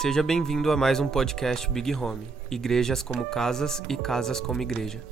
Seja bem-vindo a mais um podcast Big Home Igrejas como Casas e Casas como Igreja.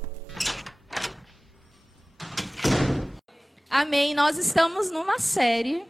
Amém. Nós estamos numa série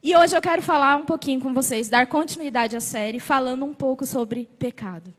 e hoje eu quero falar um pouquinho com vocês, dar continuidade à série, falando um pouco sobre pecado.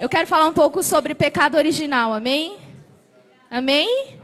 Eu quero falar um pouco sobre pecado original, amém? Amém?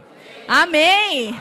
Amém. amém.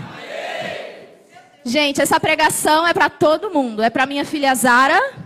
Gente, essa pregação é para todo mundo. É para minha filha Zara.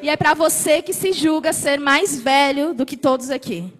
E é para você que se julga ser mais velho do que todos aqui.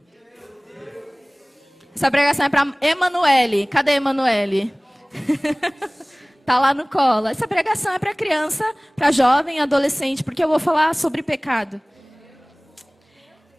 Essa pregação é para Emanuele. Cadê Emanuele? tá lá no colo. Essa pregação é para criança, para jovem, adolescente, porque eu vou falar sobre pecado.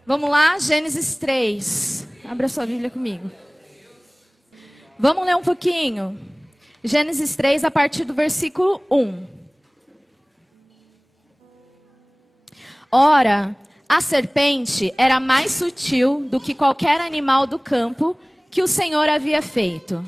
Vamos lá, Gênesis 3. Abra sua Bíblia comigo. Vamos ler um pouquinho. Gênesis 3, a partir do versículo 1. Ora, a serpente era mais sutil do que qualquer animal do campo que o Senhor havia feito.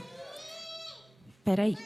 Espera aí.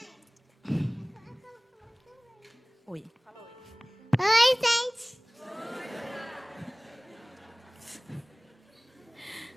Oi. Oi, gente.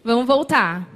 Vamos voltar.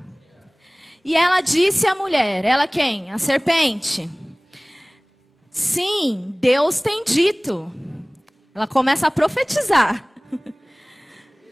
E ela disse à mulher, ela quem? A serpente. Sim, Deus tem dito. Ela começa a profetizar.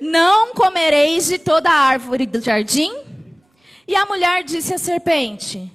Não comereis de toda árvore do jardim? E a mulher disse à serpente: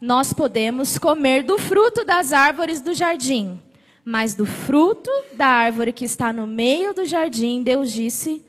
Nós podemos comer do fruto das árvores do jardim, mas do fruto da árvore que está no meio do jardim, Deus disse: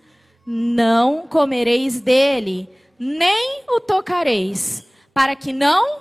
Não comereis dele, nem o tocareis, para que não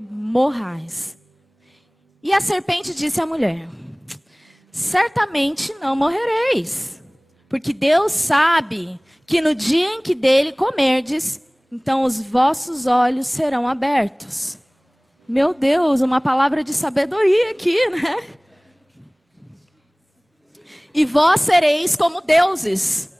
morrais. E a serpente disse à mulher: Certamente não morrereis. Porque Deus sabe que no dia em que dele comerdes, então os vossos olhos serão abertos. Meu Deus, uma palavra de sabedoria aqui, né? E vós sereis como deuses,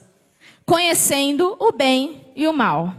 conhecendo o bem e o mal.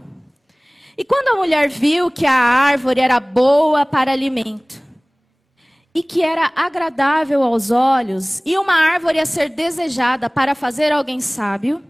E quando a mulher viu que a árvore era boa para alimento, e que era agradável aos olhos, e uma árvore a ser desejada para fazer alguém sábio,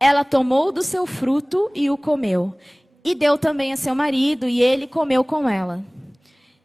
ela tomou do seu fruto e o comeu. E deu também a seu marido, e ele comeu com ela.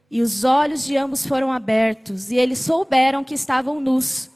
E os olhos de ambos foram abertos, e eles souberam que estavam nus.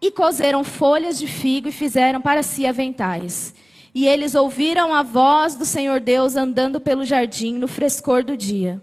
E coseram folhas de figo e fizeram para si aventais. E eles ouviram a voz do Senhor Deus andando pelo jardim no frescor do dia.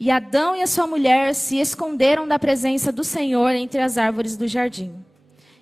E Adão e a sua mulher se esconderam da presença do Senhor entre as árvores do jardim.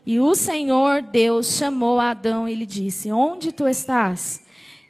E o Senhor Deus chamou a Adão e lhe disse: Onde tu estás?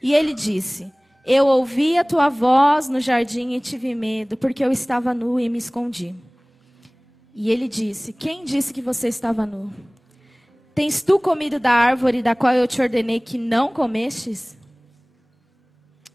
E ele disse: Eu ouvi a tua voz no jardim e tive medo, porque eu estava nu e me escondi. E ele disse: Quem disse que você estava nu? Tens tu comido da árvore da qual eu te ordenei que não comestes?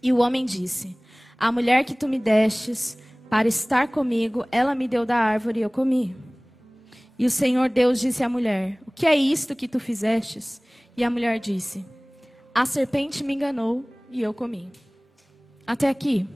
E o homem disse: A mulher que tu me destes para estar comigo, ela me deu da árvore e eu comi. E o Senhor Deus disse à mulher: O que é isto que tu fizestes? E a mulher disse: A serpente me enganou e eu comi. Até aqui.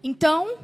Então,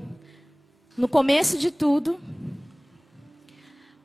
no começo de tudo,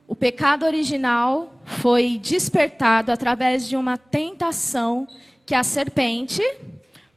o pecado original foi despertado através de uma tentação que a serpente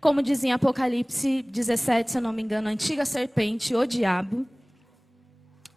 como diz em Apocalipse 17, se eu não me engano, a antiga serpente, o diabo,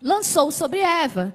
lançou sobre Eva.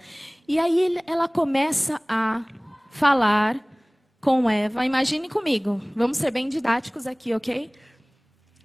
E aí ela começa a falar com Eva. Imagine comigo, vamos ser bem didáticos aqui, ok?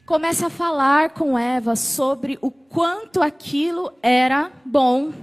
Começa a falar com Eva sobre o quanto aquilo era bom,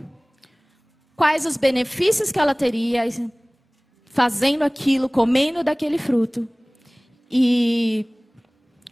quais os benefícios que ela teria fazendo aquilo, comendo daquele fruto. E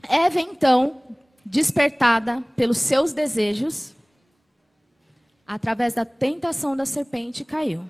Eva, então, despertada pelos seus desejos, através da tentação da serpente, caiu.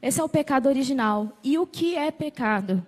Esse é o pecado original. E o que é pecado?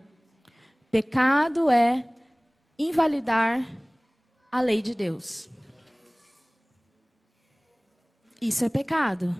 Pecado é invalidar a lei de Deus. Isso é pecado.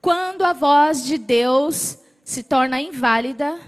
Quando a voz de Deus se torna inválida,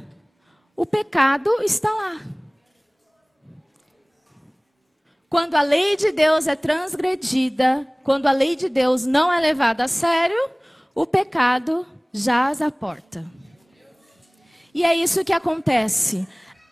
o pecado está lá. Quando a lei de Deus é transgredida, quando a lei de Deus não é levada a sério, o pecado jaz à porta. E é isso que acontece.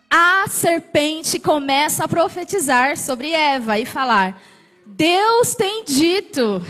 A serpente começa a profetizar sobre Eva e falar: Deus tem dito,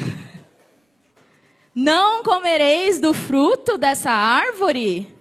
não comereis do fruto dessa árvore?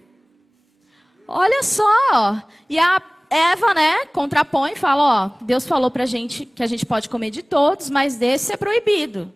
Olha só. E a Eva, né, contrapõe e fala: Ó, Deus falou pra gente que a gente pode comer de todos, mas desse é proibido.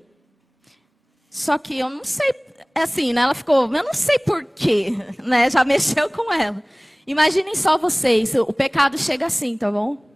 Só que eu não sei, assim, né, ela ficou, eu não sei porquê, né, já mexeu com ela. Imaginem só vocês, o pecado chega assim, tá bom?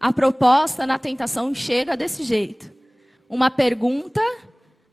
A proposta na tentação chega desse jeito. Uma pergunta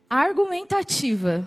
argumentativa.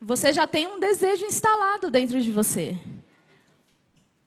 Você já tem um desejo instalado dentro de você.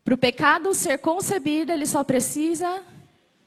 Para o pecado ser concebido, ele só precisa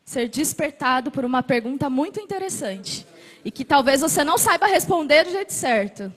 ser despertado por uma pergunta muito interessante. E que talvez você não saiba responder do jeito certo.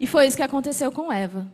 E foi isso que aconteceu com Eva.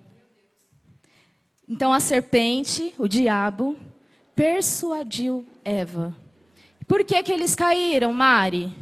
Então a serpente, o diabo, persuadiu Eva. Por que, que eles caíram, Mari?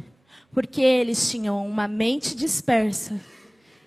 Porque eles tinham uma mente dispersa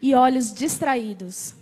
e olhos distraídos.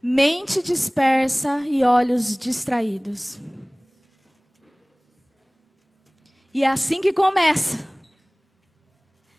Mente dispersa e olhos distraídos. E é assim que começa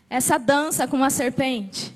essa dança com a serpente.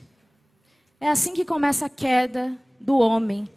É assim que começa a queda do homem.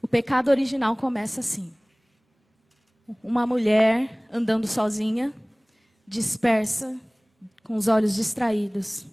O pecado original começa assim. Uma mulher andando sozinha, dispersa, com os olhos distraídos,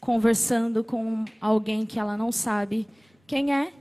conversando com alguém que ela não sabe quem é,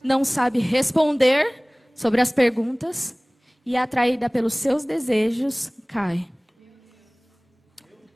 não sabe responder sobre as perguntas e atraída pelos seus desejos, cai.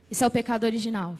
Isso é o pecado original.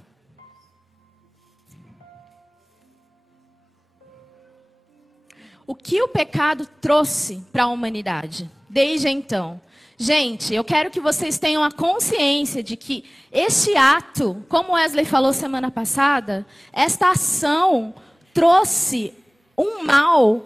O que o pecado trouxe para a humanidade desde então? Gente, eu quero que vocês tenham a consciência de que este ato, como Wesley falou semana passada, esta ação trouxe um mal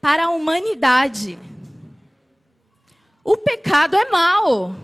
para a humanidade. O pecado é mal.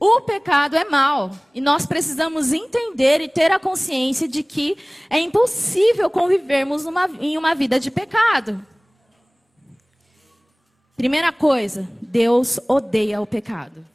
O pecado é mal e nós precisamos entender e ter a consciência de que é impossível convivermos numa, em uma vida de pecado. Primeira coisa, Deus odeia o pecado.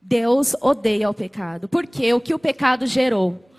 Deus odeia o pecado. Porque o que o pecado gerou?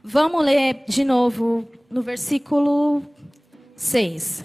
Vamos ler de novo no versículo 6.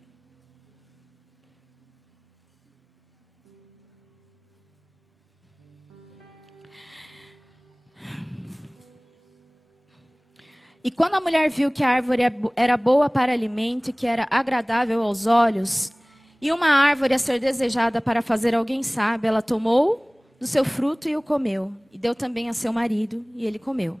E quando a mulher viu que a árvore era boa para alimento e que era agradável aos olhos, e uma árvore a ser desejada para fazer alguém sábio, ela tomou do seu fruto e o comeu, e deu também a seu marido, e ele comeu.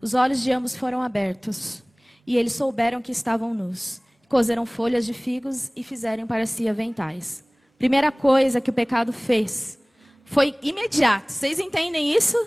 Os olhos de ambos foram abertos, e eles souberam que estavam nus. Cozeram folhas de figos e fizeram para si aventais. Primeira coisa que o pecado fez foi imediato. Vocês entendem isso?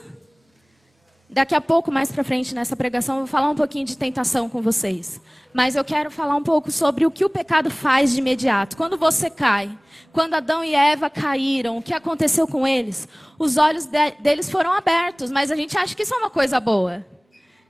Daqui a pouco, mais para frente nessa pregação, eu vou falar um pouquinho de tentação com vocês. Mas eu quero falar um pouco sobre o que o pecado faz de imediato. Quando você cai, quando Adão e Eva caíram, o que aconteceu com eles? Os olhos de, deles foram abertos, mas a gente acha que isso é uma coisa boa.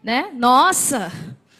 Né? Nossa,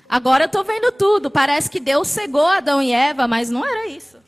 agora eu estou vendo tudo. Parece que Deus cegou Adão e Eva, mas não era isso.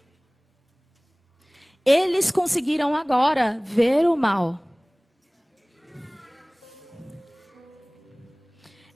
Eles conseguiram agora ver o mal.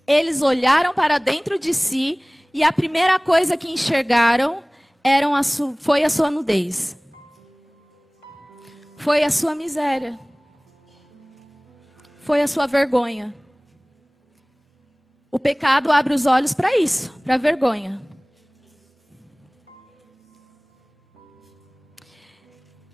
Eles olharam para dentro de si e a primeira coisa que enxergaram eram a foi a sua nudez. Foi a sua miséria. Foi a sua vergonha. O pecado abre os olhos para isso, para a vergonha.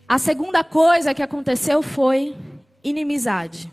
A segunda coisa que aconteceu foi inimizade.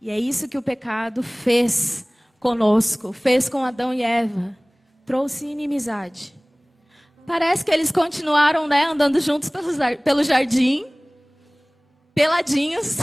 E é isso que o pecado fez conosco, fez com Adão e Eva, trouxe inimizade. Parece que eles continuaram né, andando juntos pelo jardim, peladinhos.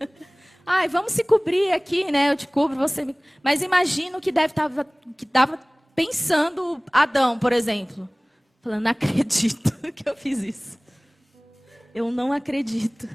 Ai, vamos se cobrir aqui, né? Eu te cubro, você me... Mas imagino que deve tava, que dava, pensando Adão, por exemplo. Falando, não acredito que eu fiz isso. Eu não acredito.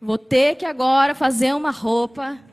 Vou ter que agora fazer uma roupa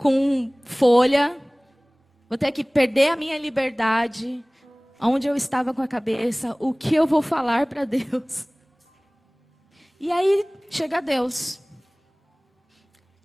com folha. Vou ter que perder a minha liberdade. Onde eu estava com a cabeça. O que eu vou falar para Deus? E aí chega Deus.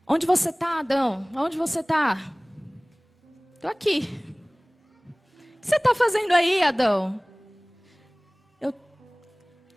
Onde você está, Adão? Onde você está? Estou aqui. O que você está fazendo aí, Adão? Eu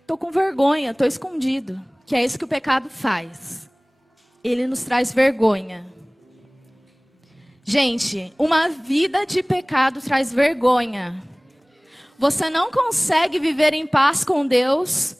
estou com vergonha, estou escondido. Que é isso que o pecado faz. Ele nos traz vergonha. Gente, uma vida de pecado traz vergonha. Você não consegue viver em paz com Deus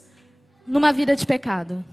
numa vida de pecado.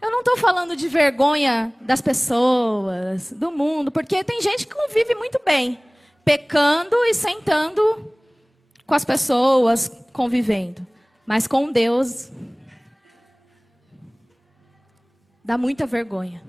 Eu não estou falando de vergonha das pessoas, do mundo, porque tem gente que convive muito bem, pecando e sentando com as pessoas, convivendo. Mas com Deus, dá muita vergonha.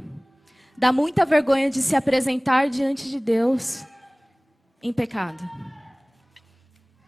Dá muita vergonha de se apresentar diante de Deus em pecado.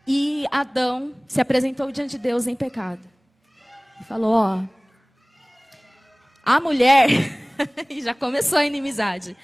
E Adão se apresentou diante de Deus em pecado. E falou: Ó, a mulher, e já começou a inimizade.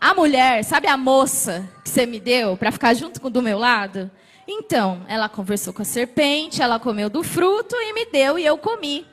A mulher, sabe a moça que você me deu para ficar junto com do meu lado? Então, ela conversou com a serpente, ela comeu do fruto e me deu e eu comi.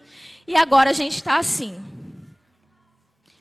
E agora a gente está assim.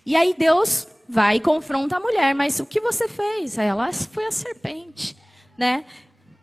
E aí Deus vai e confronta a mulher, mas o que você fez? Aí ela foi a serpente, né?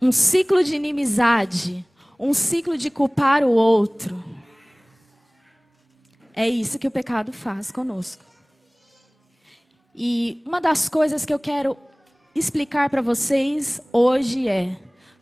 Um ciclo de inimizade, um ciclo de culpar o outro. É isso que o pecado faz conosco. E uma das coisas que eu quero explicar para vocês hoje é: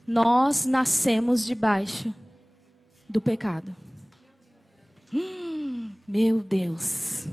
nós nascemos debaixo do pecado. Hum, meu Deus.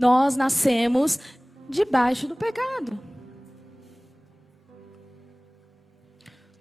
Nós nascemos debaixo do pecado.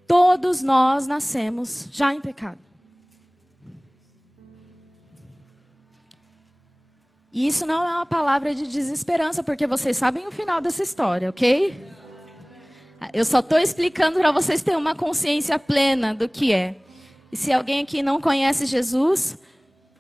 Todos nós nascemos já em pecado. E isso não é uma palavra de desesperança, porque vocês sabem o final dessa história, ok? Eu só estou explicando para vocês terem uma consciência plena do que é. E se alguém aqui não conhece Jesus,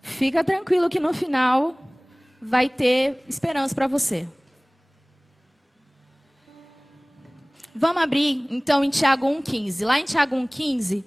fica tranquilo que no final vai ter esperança para você. Vamos abrir então em Tiago 1,15. Lá em Tiago 1,15,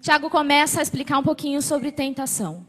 Tiago começa a explicar um pouquinho sobre tentação.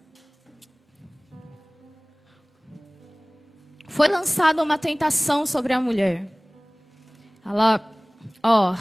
foi lançada uma tentação sobre a mulher. Ela, ó,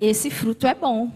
esse fruto é bom.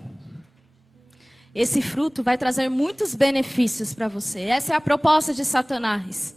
Esse fruto vai trazer muitos benefícios para você. Essa é a proposta de Satanás.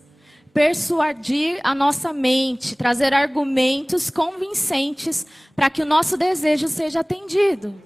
Persuadir a nossa mente, trazer argumentos convincentes para que o nosso desejo seja atendido.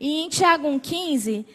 E em Tiago 1,15,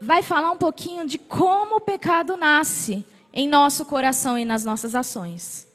vai falar um pouquinho de como o pecado nasce em nosso coração e nas nossas ações.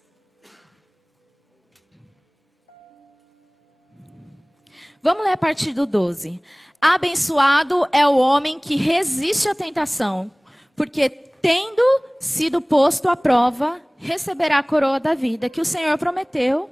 Vamos ler a partir do 12. Abençoado é o homem que resiste à tentação, porque tendo sido posto à prova, receberá a coroa da vida que o Senhor prometeu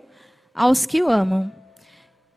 aos que o amam.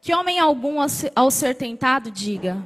Que homem algum, ao ser tentado, diga: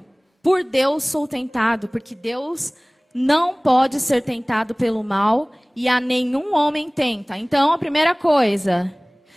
Por Deus sou tentado, porque Deus não pode ser tentado pelo mal e a nenhum homem tenta. Então, a primeira coisa,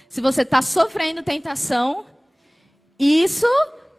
se você está sofrendo tentação, isso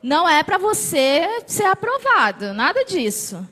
não é para você ser aprovado, nada disso.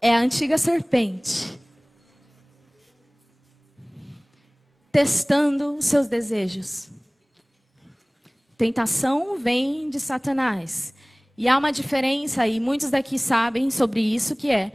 É a antiga serpente. Testando os seus desejos. Tentação vem de Satanás. E há uma diferença, e muitos daqui sabem sobre isso, que é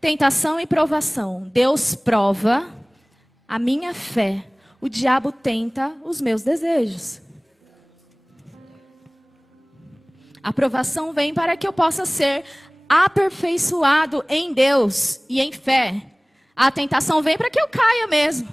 tentação e provação. Deus prova a minha fé. O diabo tenta os meus desejos. A provação vem para que eu possa ser aperfeiçoado em Deus e em fé. A tentação vem para que eu caia mesmo.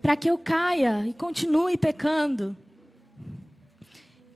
Para que eu caia e continue pecando.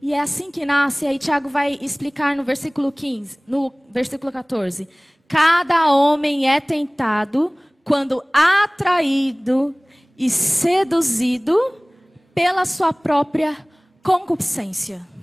E é assim que nasce, aí Tiago vai explicar no versículo 15, no versículo 14. Cada homem é tentado quando atraído e seduzido pela sua própria concupiscência.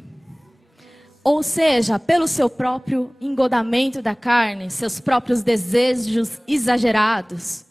Ou seja, pelo seu próprio engodamento da carne, seus próprios desejos exagerados.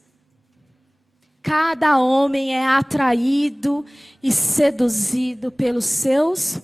Cada homem é atraído e seduzido pelos seus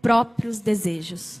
próprios desejos.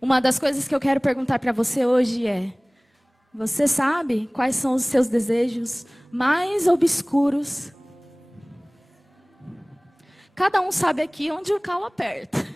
Uma das coisas que eu quero perguntar para você hoje é: você sabe quais são os seus desejos mais obscuros? Cada um sabe aqui onde o calo aperta.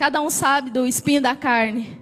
Cada um sabe do espinho da carne.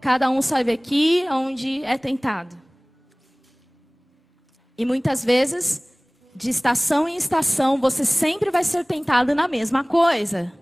Cada um sabe aqui onde é tentado. E muitas vezes, de estação em estação, você sempre vai ser tentado na mesma coisa.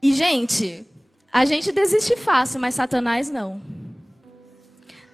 E, gente, a gente desiste fácil, mas Satanás não.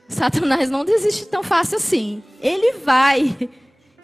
Satanás não desiste tão fácil assim. Ele vai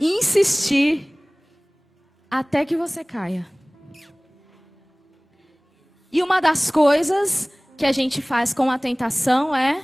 insistir até que você caia. E uma das coisas que a gente faz com a tentação é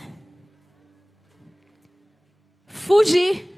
fugir.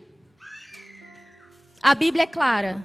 A Bíblia é clara.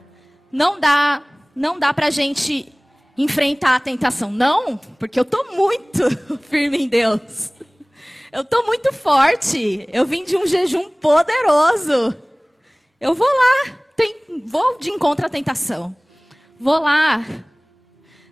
Não dá, não dá pra gente enfrentar a tentação. Não, porque eu tô muito firme em Deus. Eu tô muito forte. Eu vim de um jejum poderoso. Eu vou lá, tem, vou de encontro à tentação. Vou lá,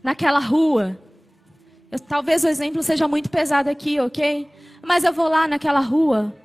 naquela rua. Eu, talvez o exemplo seja muito pesado aqui, ok? Mas eu vou lá naquela rua,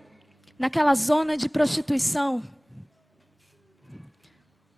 naquela zona de prostituição,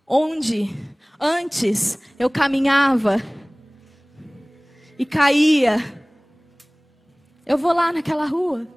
onde antes eu caminhava e caía. Eu vou lá naquela rua,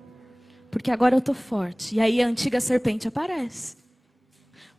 porque agora eu estou forte. E aí a antiga serpente aparece.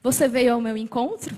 Você veio ao meu encontro?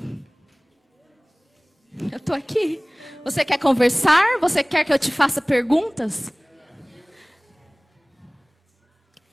Eu estou aqui. Você quer conversar? Você quer que eu te faça perguntas?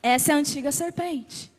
Essa é a antiga serpente.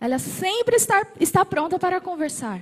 Ela sempre está, está pronta para conversar.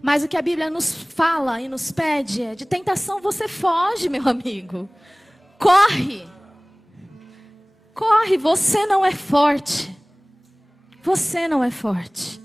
Mas o que a Bíblia nos fala e nos pede é: de tentação você foge, meu amigo. Corre. Corre, você não é forte. Você não é forte.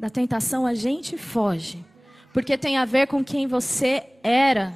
Da tentação a gente foge, porque tem a ver com quem você era,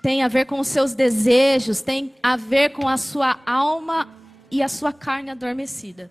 tem a ver com os seus desejos, tem a ver com a sua alma e a sua carne adormecida.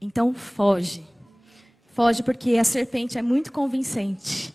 Então foge. Foge porque a serpente é muito convincente.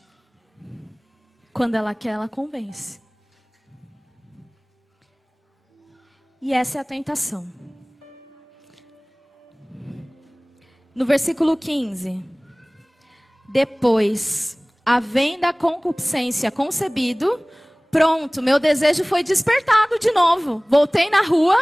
Quando ela quer, ela convence. E essa é a tentação. No versículo 15. Depois, havendo a concupiscência concebido, pronto, meu desejo foi despertado de novo. Voltei na rua,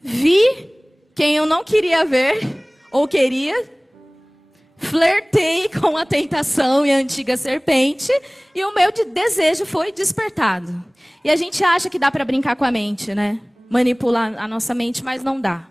vi quem eu não queria ver, ou queria, flertei com a tentação e a antiga serpente, e o meu de desejo foi despertado. E a gente acha que dá para brincar com a mente, né? Manipular a nossa mente, mas não dá.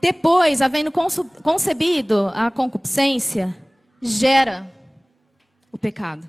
Depois, havendo concebido a concupiscência, gera o pecado.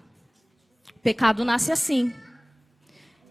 O pecado nasce assim.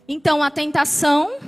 Então, a tentação,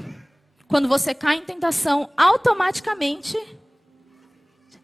quando você cai em tentação, automaticamente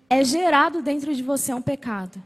é gerado dentro de você um pecado.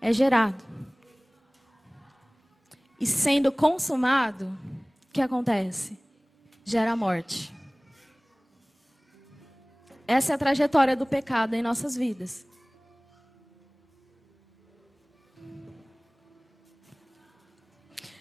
É gerado. E sendo consumado, o que acontece? Gera morte. Essa é a trajetória do pecado em nossas vidas.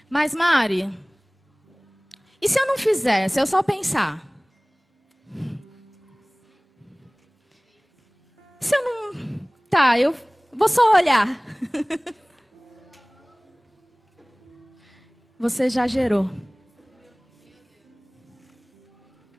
Mas, Mari, e se eu não fizer, se eu só pensar? Se eu não. Tá, eu vou só olhar. Você já gerou.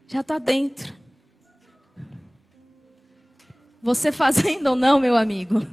Já está dentro. Você fazendo ou não, meu amigo,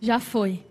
já foi.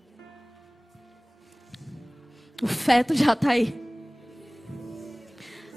O feto já está aí.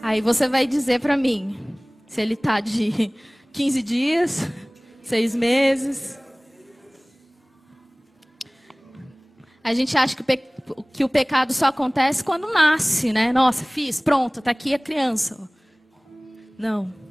Aí você vai dizer para mim se ele está de 15 dias, seis meses. A gente acha que o, pe... que o pecado só acontece quando nasce, né? Nossa, fiz, pronto, está aqui a criança. Não.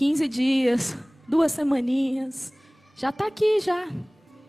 15 dias, duas semaninhas. Já está aqui, já.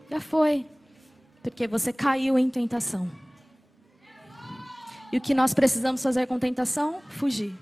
Já foi. Porque você caiu em tentação. E o que nós precisamos fazer com tentação? Fugir.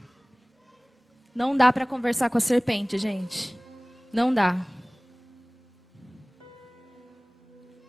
Não dá para conversar com a serpente, gente. Não dá.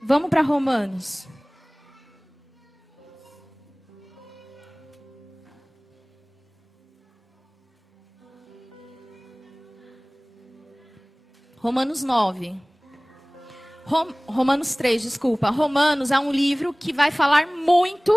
Vamos para Romanos. Romanos 9. Rom, Romanos 3, desculpa. Romanos é um livro que vai falar muito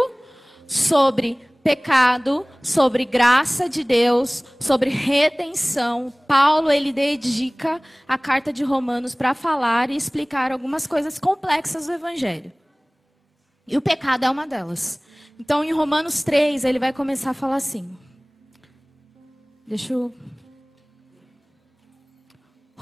sobre pecado, sobre graça de Deus, sobre redenção. Paulo ele dedica a carta de Romanos para falar e explicar algumas coisas complexas do evangelho. E o pecado é uma delas. Então, em Romanos 3, ele vai começar a falar assim. Deixa eu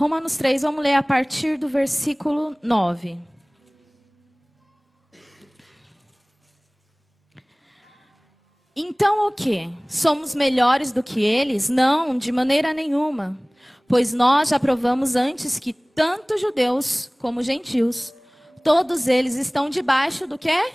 Romanos 3, vamos ler a partir do versículo 9. Então o que? Somos melhores do que eles? Não, de maneira nenhuma. Pois nós já provamos antes que tanto judeus como gentios, todos eles estão debaixo do que?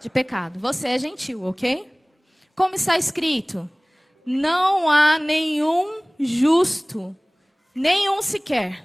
De pecado. Você é gentil, ok? Como está escrito? Não há nenhum justo, Nenhum sequer.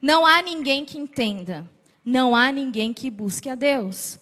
Não há ninguém que entenda. Não há ninguém que busque a Deus.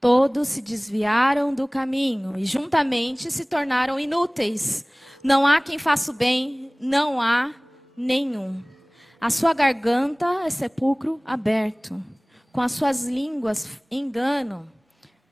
Todos se desviaram do caminho e juntamente se tornaram inúteis. Não há quem faça o bem, não há nenhum. A sua garganta é sepulcro aberto. Com as suas línguas engano.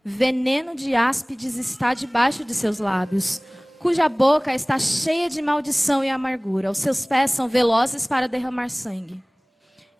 Veneno de áspides está debaixo de seus lábios cuja boca está cheia de maldição e amargura. Os seus pés são velozes para derramar sangue.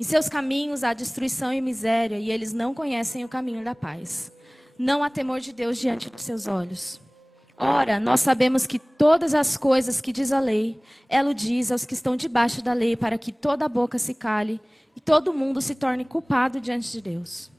Em seus caminhos há destruição e miséria, e eles não conhecem o caminho da paz. Não há temor de Deus diante de seus olhos. Ora, nós sabemos que todas as coisas que diz a lei, ela o diz aos que estão debaixo da lei, para que toda a boca se cale e todo mundo se torne culpado diante de Deus.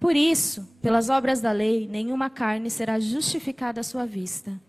Por isso, pelas obras da lei, nenhuma carne será justificada à sua vista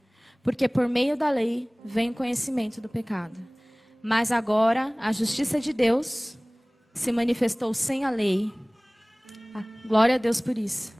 porque por meio da lei vem o conhecimento do pecado. Mas agora a justiça de Deus se manifestou sem a lei. Ah, glória a Deus por isso.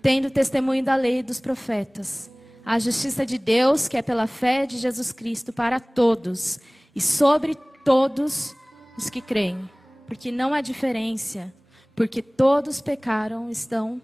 Tendo testemunho da lei e dos profetas. A justiça de Deus, que é pela fé de Jesus Cristo para todos e sobre todos os que creem. Porque não há diferença, porque todos pecaram, estão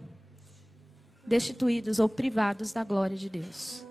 destituídos ou privados da glória de Deus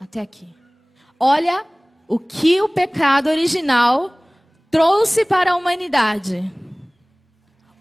até aqui. Olha o que o pecado original trouxe para a humanidade.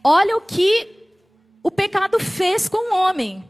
Olha o que o pecado fez com o homem.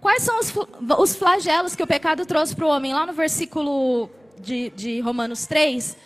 Quais são os, os flagelos que o pecado trouxe para o homem? Lá no versículo de, de Romanos 3,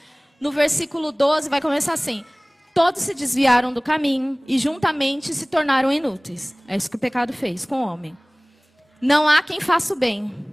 no versículo 12, vai começar assim: Todos se desviaram do caminho e juntamente se tornaram inúteis. É isso que o pecado fez com o homem. Não há quem faça o bem.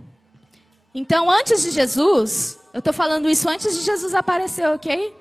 Então, antes de Jesus, eu estou falando isso antes de Jesus aparecer, ok?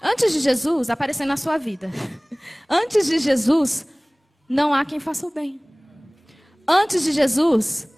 Antes de Jesus aparecer na sua vida. Antes de Jesus, não há quem faça o bem. Antes de Jesus,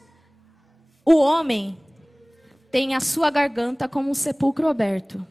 o homem tem a sua garganta como um sepulcro aberto.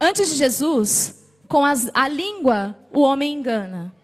Antes de Jesus, com as, a língua, o homem engana.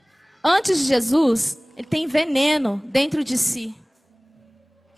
Antes de Jesus, ele tem veneno dentro de si.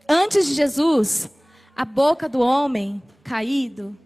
Antes de Jesus, a boca do homem caído,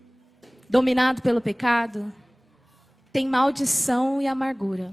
dominado pelo pecado, tem maldição e amargura.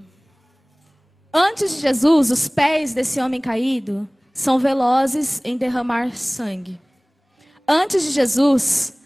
Antes de Jesus, os pés desse homem caído são velozes em derramar sangue. Antes de Jesus,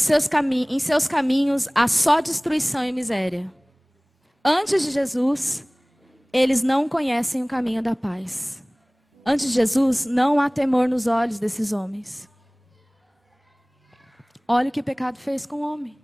seus em seus caminhos há só destruição e miséria. Antes de Jesus, eles não conhecem o caminho da paz. Antes de Jesus, não há temor nos olhos desses homens. Olha o que o pecado fez com o homem.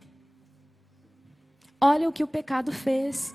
Olha o que o pecado fez.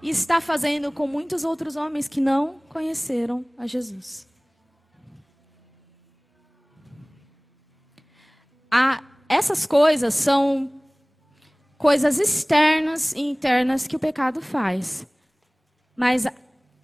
E está fazendo com muitos outros homens que não conheceram a Jesus. A, essas coisas são coisas externas e internas que o pecado faz. Mas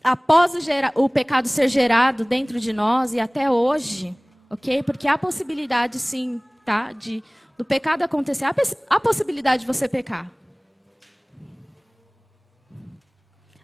após o, gera, o, pecado ser gerado dentro de nós e até hoje, ok? Porque há possibilidade, sim, tá? De do pecado acontecer, há, há possibilidade de você pecar.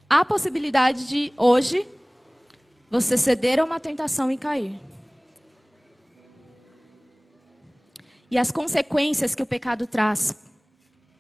Há possibilidade de hoje você ceder a uma tentação e cair. E as consequências que o pecado traz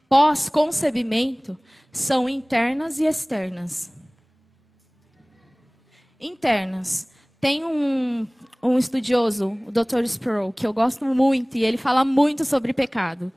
pós-concebimento são internas e externas. Internas. Tem um, um estudioso, o Dr. Sproul, que eu gosto muito, e ele fala muito sobre pecado.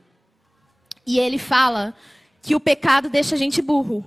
E ele fala que o pecado deixa a gente burro.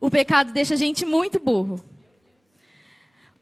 O pecado deixa a gente muito burro.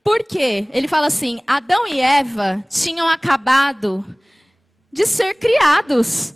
Por quê? Ele fala assim: Adão e Eva tinham acabado de ser criados.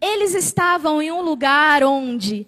Eles estavam em um lugar onde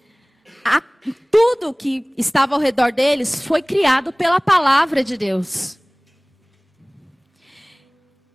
tudo que estava ao redor deles foi criado pela palavra de Deus.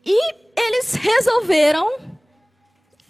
E eles resolveram,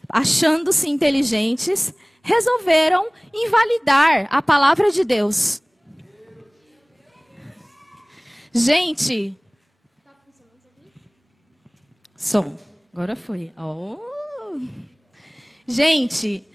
achando-se inteligentes, resolveram invalidar a palavra de Deus. Gente, som. Agora foi. Oh. Gente,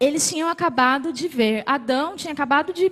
eles tinham acabado de ver, Adão tinha acabado de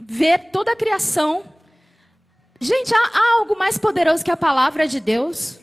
ver toda a criação. Gente, há, há algo mais poderoso que a palavra de Deus?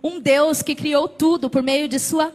Um Deus que criou tudo por meio de Sua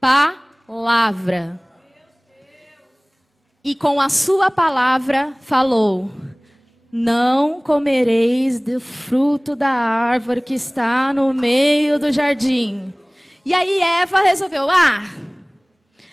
palavra. E com a Sua palavra falou: Não comereis do fruto da árvore que está no meio do jardim. E aí Eva resolveu: Ah,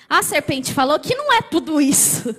a serpente falou que não é tudo isso.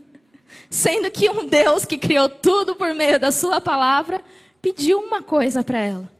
Sendo que um Deus que criou tudo por meio da Sua palavra pediu uma coisa para ela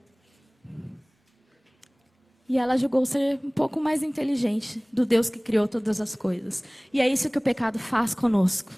e ela julgou ser um pouco mais inteligente do Deus que criou todas as coisas. E é isso que o pecado faz conosco.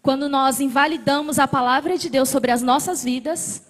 Quando nós invalidamos a palavra de Deus sobre as nossas vidas,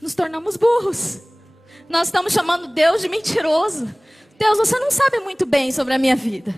nos tornamos burros. Nós estamos chamando Deus de mentiroso. Deus, você não sabe muito bem sobre a minha vida.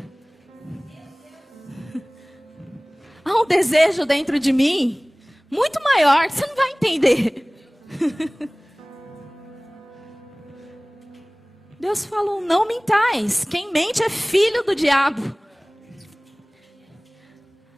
Há um desejo dentro de mim muito maior que você não vai entender. Deus falou: não mentais. Quem mente é filho do diabo.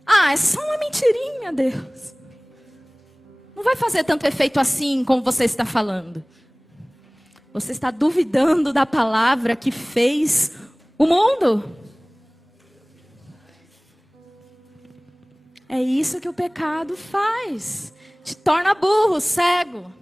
Ah, é só uma mentirinha, Deus. Não vai fazer tanto efeito assim como você está falando. Você está duvidando da palavra que fez o mundo. É isso que o pecado faz. Te torna burro, cego.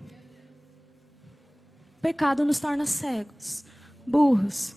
O pecado nos torna cegos burros.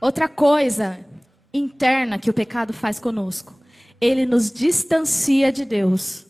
Outra coisa interna que o pecado faz conosco, ele nos distancia de Deus.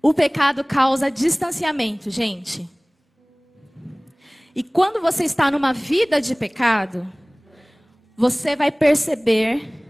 O pecado causa distanciamento, gente. E quando você está numa vida de pecado, você vai perceber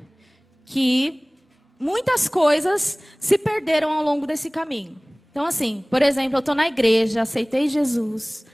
que muitas coisas se perderam ao longo desse caminho. Então, assim, por exemplo, eu estou na igreja, aceitei Jesus,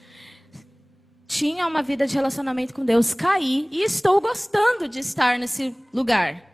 tinha uma vida de relacionamento com Deus, caí e estou gostando de estar nesse lugar.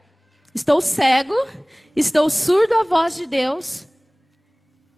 Estou cego, estou surdo à voz de Deus,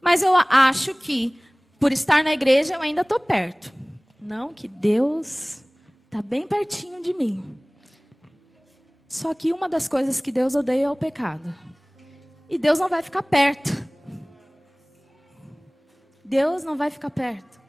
mas eu acho que, por estar na igreja, eu ainda estou perto. Não, que Deus está bem pertinho de mim. Só que uma das coisas que Deus odeia é o pecado. E Deus não vai ficar perto. Deus não vai ficar perto.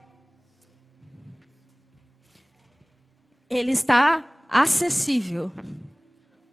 Ele está acessível,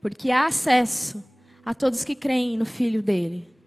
porque há acesso a todos que creem no Filho dele.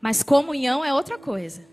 Mas comunhão é outra coisa.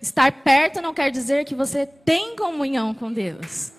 Estar perto não quer dizer que você tem comunhão com Deus.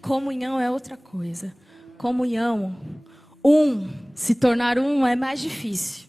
Comunhão é outra coisa comunhão, um, se tornar um é mais difícil.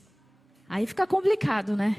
Aí fica complicado, né?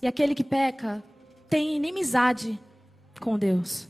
E aquele que peca tem inimizade com Deus.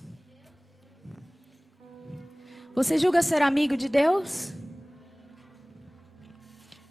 Você julga ser amigo de Deus?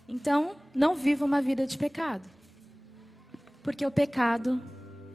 Então, não viva uma vida de pecado. Porque o pecado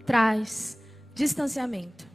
traz distanciamento.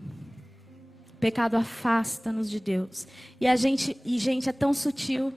O pecado afasta-nos de Deus. E a gente, e gente, é tão sutil.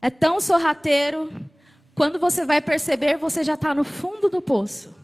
É tão sorrateiro. Quando você vai perceber, você já está no fundo do poço.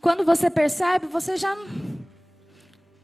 Quando você percebe, você já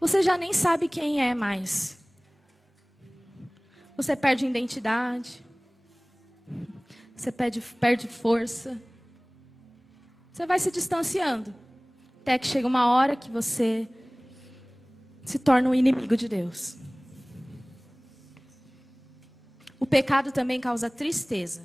você já nem sabe quem é mais. Você perde identidade. Você perde, perde força. Você vai se distanciando. Até que chega uma hora que você se torna um inimigo de Deus. O pecado também causa tristeza.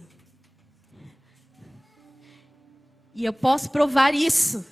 E eu posso provar isso.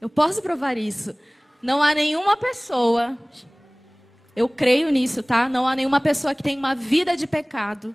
Eu posso provar isso. Não há nenhuma pessoa, eu creio nisso, tá? Não há nenhuma pessoa que tem uma vida de pecado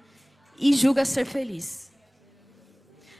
e julga ser feliz.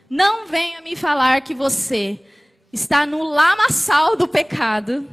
Não venha me falar que você está no lamaçal do pecado,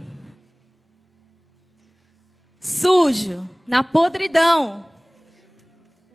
sujo, na podridão,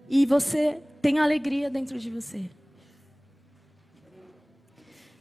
e você tem alegria dentro de você.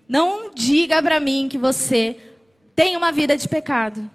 Não diga para mim que você tem uma vida de pecado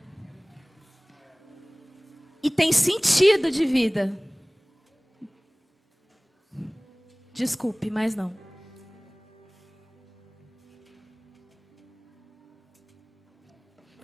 e tem sentido de vida. Desculpe, mas não.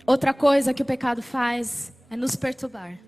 Outra coisa que o pecado faz é nos perturbar.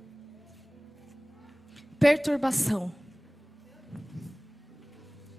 Perturbação.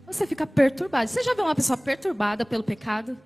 Você fica perturbado. Você já viu uma pessoa perturbada pelo pecado?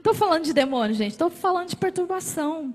Não estou falando de demônio, gente. Estou falando de perturbação.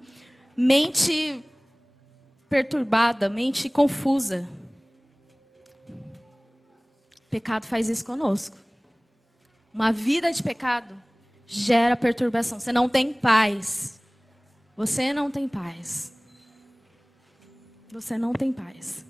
Mente perturbada, mente confusa. Pecado faz isso conosco. Uma vida de pecado gera perturbação. Você não tem paz. Você não tem paz. Você não tem paz.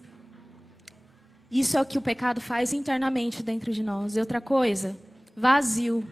Isso é o que o pecado faz internamente dentro de nós. E outra coisa, vazio.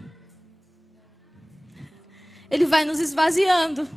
Ele vai nos esvaziando.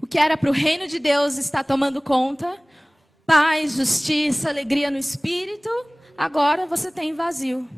O que era para o reino de Deus está tomando conta paz, justiça, alegria no espírito, agora você tem vazio.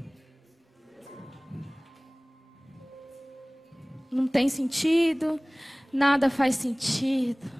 Não tem sentido, nada faz sentido.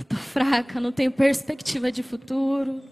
Estou fraca, não tenho perspectiva de futuro.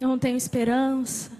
Eu não tenho esperança.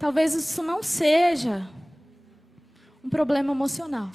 Talvez isso não seja um problema emocional.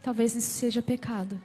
Talvez isso seja pecado.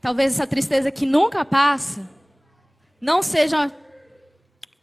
Talvez essa tristeza que nunca passa não seja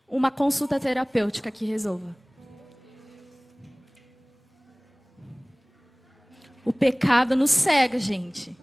uma consulta terapêutica que resolva. O pecado nos cega, gente.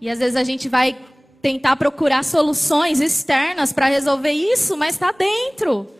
E às vezes a gente vai tentar procurar soluções externas para resolver isso, mas está dentro.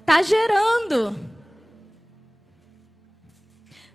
Está gerando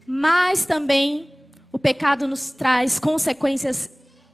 mas também o pecado nos traz consequências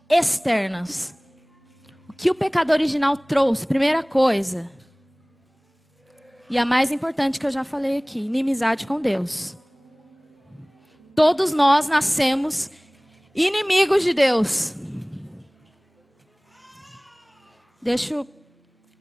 externas. O que o pecado original trouxe? Primeira coisa, e a mais importante que eu já falei aqui: inimizade com Deus. Todos nós nascemos inimigos de Deus. Deixa eu.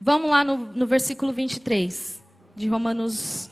Vamos lá no, no versículo 23 de Romanos,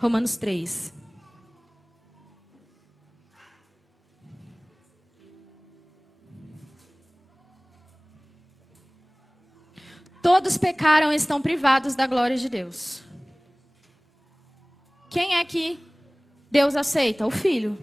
Romanos 3. Todos pecaram e estão privados da glória de Deus. Quem é que Deus aceita? O filho.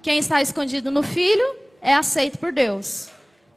Quem está escondido no filho é aceito por Deus.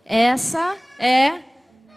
Essa é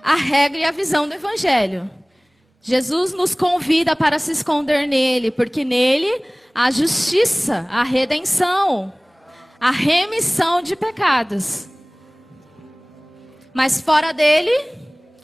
a regra e a visão do evangelho. Jesus nos convida para se esconder nele, porque nele há justiça, a redenção, a remissão de pecados. Mas fora dele,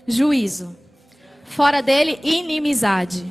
juízo. Fora dele, inimizade.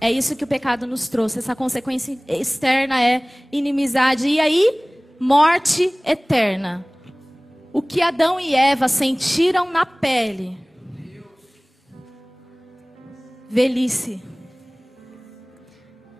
É isso que o pecado nos trouxe. Essa consequência externa é inimizade. E aí, morte eterna. O que Adão e Eva sentiram na pele. Velhice.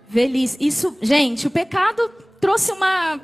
Velhice. Isso, gente, o pecado trouxe uma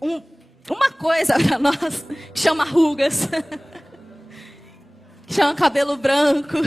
um, uma coisa para nós que chama rugas, que chama cabelo branco.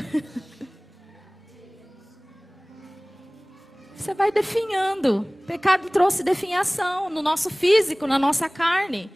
Você vai definhando. O pecado trouxe definhação no nosso físico, na nossa carne.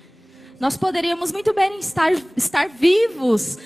Nós poderíamos muito bem estar, estar vivos,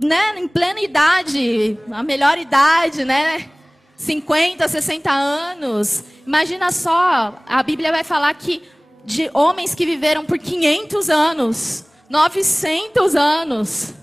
né, em plena idade, a melhor idade, né? 50, 60 anos. Imagina só, a Bíblia vai falar que de homens que viveram por 500 anos, 900 anos.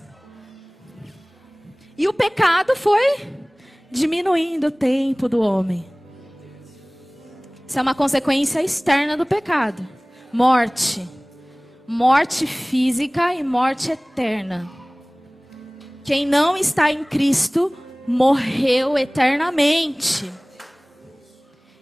E o pecado foi diminuindo o tempo do homem. Isso é uma consequência externa do pecado. Morte. Morte física e morte eterna. Quem não está em Cristo morreu eternamente.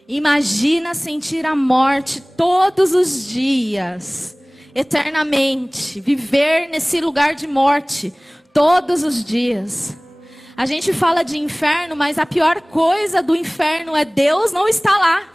Imagina sentir a morte todos os dias, eternamente, viver nesse lugar de morte todos os dias. A gente fala de inferno, mas a pior coisa do inferno é Deus não estar lá.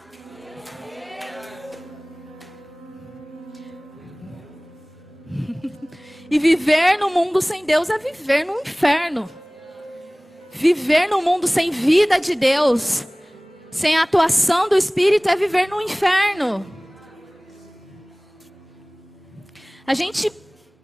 E viver no mundo sem Deus é viver no inferno. Viver no mundo sem vida de Deus, sem a atuação do Espírito, é viver no inferno. A gente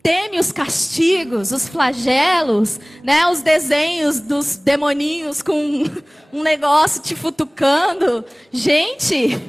teme os castigos, os flagelos, né, os desenhos dos demoninhos com um negócio te futucando. Gente,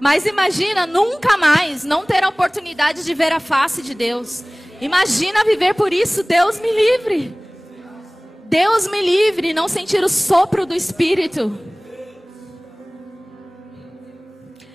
mas imagina nunca mais não ter a oportunidade de ver a face de Deus. Imagina viver por isso, Deus me livre. Deus me livre não sentir o sopro do Espírito.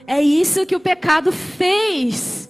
É isso que o pecado fez.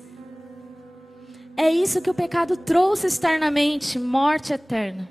É isso que o pecado trouxe externamente morte eterna.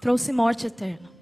Trouxe morte eterna.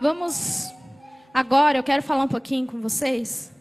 Vamos agora, eu quero falar um pouquinho com vocês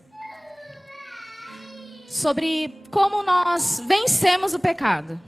sobre como nós vencemos o pecado.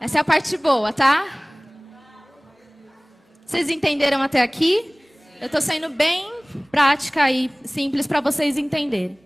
Essa é a parte boa, tá? Vocês entenderam até aqui? Eu estou sendo bem prática e simples para vocês entenderem.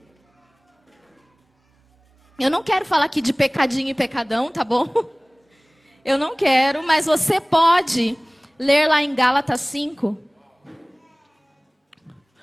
Eu não quero falar aqui de pecadinho e pecadão, tá bom? Eu não quero, mas você pode ler lá em Gálatas 5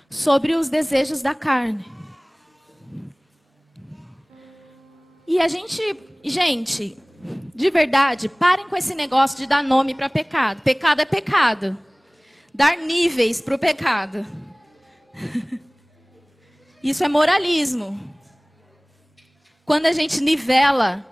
sobre os desejos da carne. E a gente, gente, de verdade, parem com esse negócio de dar nome para pecado. Pecado é pecado. Dar níveis para o pecado. Isso é moralismo. Quando a gente nivela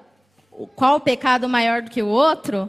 qual o pecado maior do que o outro,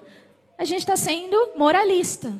a gente está sendo moralista.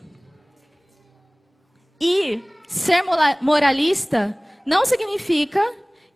E ser moralista não significa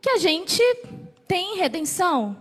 que a gente tem redenção.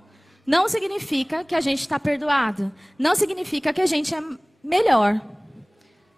Não significa que a gente está perdoado. Não significa que a gente é melhor.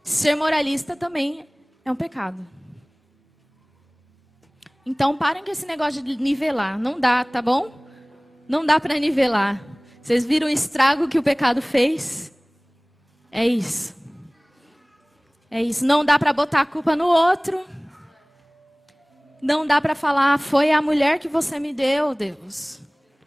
Ser moralista também é um pecado. Então parem com esse negócio de nivelar. Não dá, tá bom? Não dá para nivelar. Vocês viram o estrago que o pecado fez? É isso. É isso. Não dá para botar a culpa no outro. Não dá para falar, foi a mulher que você me deu, Deus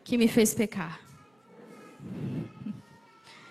que me fez pecar.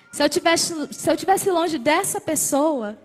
Se eu tivesse, se eu tivesse longe dessa pessoa,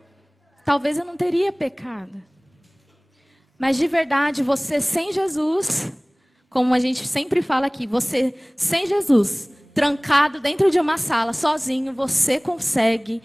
talvez eu não teria pecado. Mas de verdade, você sem Jesus, como a gente sempre fala aqui, você sem Jesus, trancado dentro de uma sala, sozinho, você consegue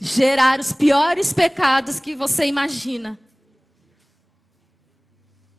gerar os piores pecados que você imagina.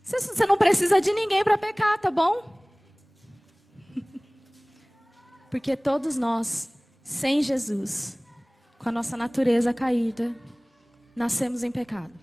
Você não precisa de ninguém para pecar, tá bom? Porque todos nós, sem Jesus, com a nossa natureza caída, nascemos em pecado.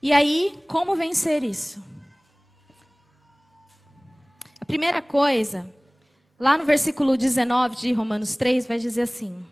E aí, como vencer isso? A primeira coisa, lá no versículo 19 de Romanos 3, vai dizer assim: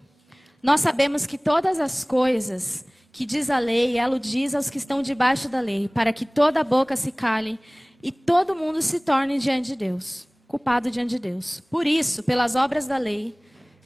Nós sabemos que todas as coisas que diz a lei, ela o diz aos que estão debaixo da lei, para que toda boca se cale e todo mundo se torne diante de Deus culpado diante de Deus. Por isso, pelas obras da lei,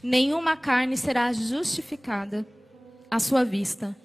nenhuma carne será justificada à sua vista,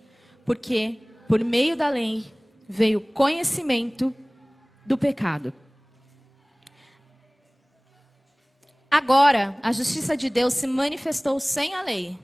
porque por meio da lei veio conhecimento do pecado. Agora, a justiça de Deus se manifestou sem a lei,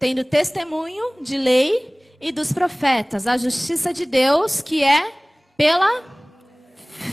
tendo testemunho de lei e dos profetas, a justiça de Deus que é pela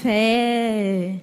fé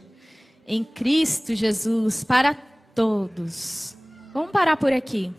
em Cristo Jesus para todos. Vamos parar por aqui.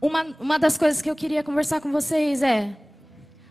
Uma, uma das coisas que eu queria conversar com vocês é: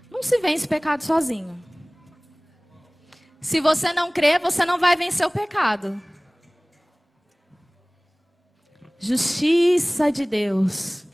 não se vence o pecado sozinho. Se você não crê, você não vai vencer o pecado. Justiça de Deus,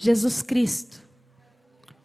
Jesus Cristo,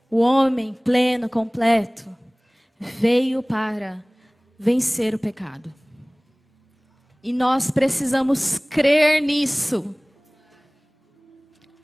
o homem pleno, completo, veio para vencer o pecado. E nós precisamos crer nisso.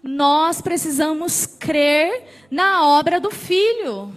Nós precisamos crer na obra do Filho.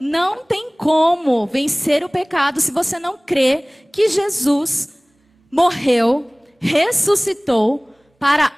Não tem como vencer o pecado se você não crê que Jesus morreu, ressuscitou para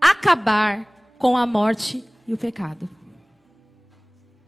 acabar com a morte e o pecado.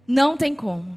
Não tem como.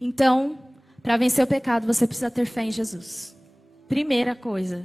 Então, para vencer o pecado, você precisa ter fé em Jesus. Primeira coisa.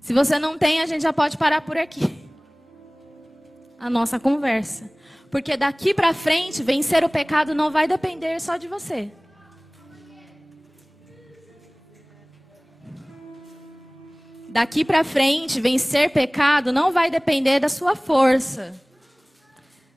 Se você não tem, a gente já pode parar por aqui. A nossa conversa. Porque daqui para frente, vencer o pecado não vai depender só de você. Daqui para frente, vencer pecado não vai depender da sua força.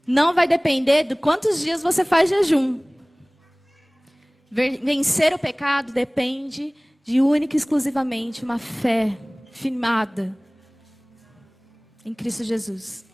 Não vai depender de quantos dias você faz jejum. Vencer o pecado depende de única e exclusivamente uma fé firmada em Cristo Jesus.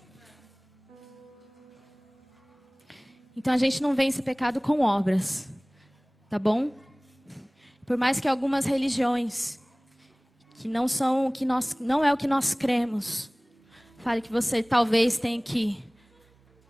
Então a gente não vence pecado com obras, tá bom? Por mais que algumas religiões que não são que nós, não é o que nós cremos. Fale que você talvez tenha que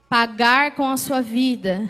pagar com a sua vida,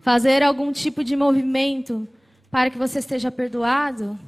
fazer algum tipo de movimento para que você esteja perdoado.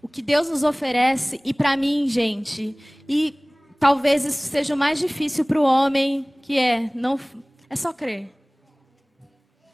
O que Deus nos oferece, e para mim, gente, e talvez isso seja o mais difícil para o homem, que é, não, é só crer.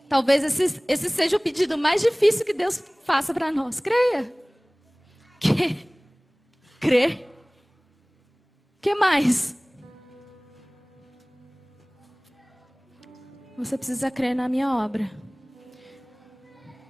Talvez esse, esse seja o pedido mais difícil que Deus faça para nós. Creia. Que O que mais? Você precisa crer na minha obra.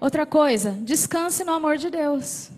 Outra coisa, descanse no amor de Deus.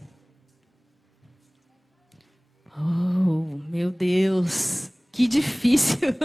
Oh, meu Deus, que difícil.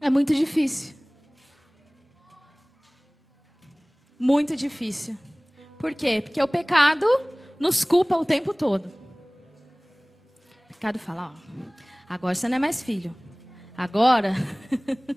é muito difícil. Muito difícil. Por quê? Porque o pecado nos culpa o tempo todo. O pecado fala, ó, agora você não é mais filho. Agora,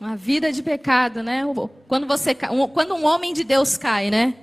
uma vida de pecado, né? Quando você, quando um homem de Deus cai, né?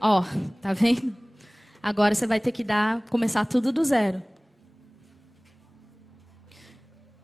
Ó, tá vendo? Agora você vai ter que dar, começar tudo do zero.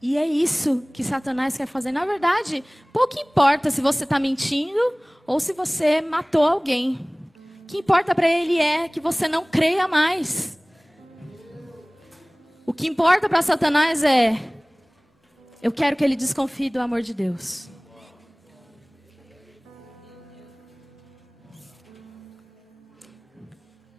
E é isso que Satanás quer fazer. Na verdade, pouco importa se você está mentindo ou se você matou alguém. O que importa para ele é que você não creia mais. O que importa para Satanás é: eu quero que ele desconfie do amor de Deus.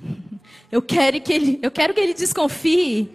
Eu quero que ele, eu quero que ele desconfie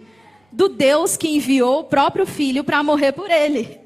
do Deus que enviou o próprio filho para morrer por ele.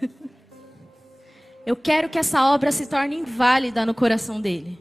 Eu quero que essa obra se torne inválida no coração dele.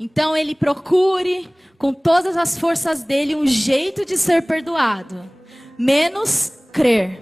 Então ele procure com todas as forças dele um jeito de ser perdoado, menos crer.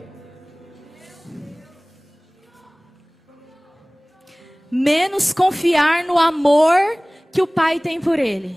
Menos confiar no amor que o pai tem por ele.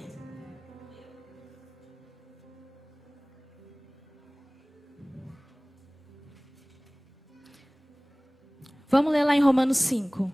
Vamos ler lá em Romanos 5,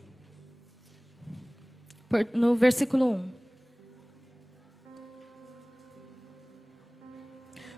no versículo 1.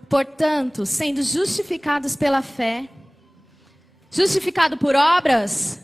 Portanto, sendo justificados pela fé, justificado por obras,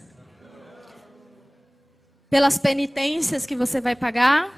pelas penitências que você vai pagar,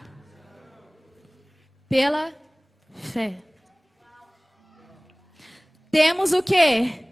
Pela fé. Temos o que?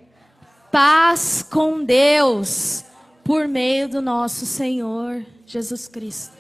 Paz com Deus por meio do nosso Senhor Jesus Cristo.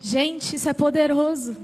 Gente, isso é poderoso.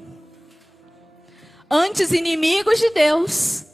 Antes inimigos de Deus,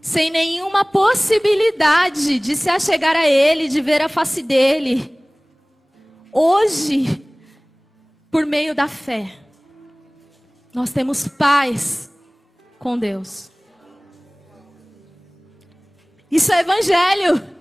sem nenhuma possibilidade de se achegar a Ele, de ver a face dele. Hoje, por meio da fé, nós temos paz com Deus. Isso é evangelho.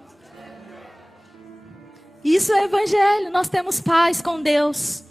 Isso é evangelho. Nós temos paz com Deus.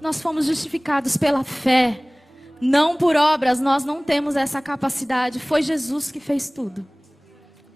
Nós fomos justificados pela fé, não por obras. Nós não temos essa capacidade. Foi Jesus que fez tudo.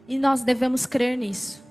E nós devemos crer nisso.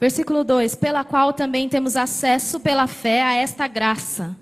Versículo 2: Pela qual também temos acesso pela fé a esta graça,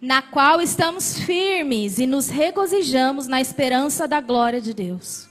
na qual estamos firmes e nos regozijamos na esperança da glória de Deus.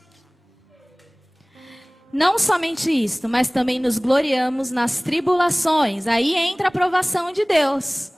Não somente isto, mas também nos gloriamos nas tribulações. Aí entra a aprovação de Deus,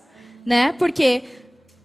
né? Porque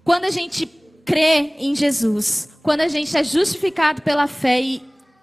quando a gente crê em Jesus, quando a gente é justificado pela fé e,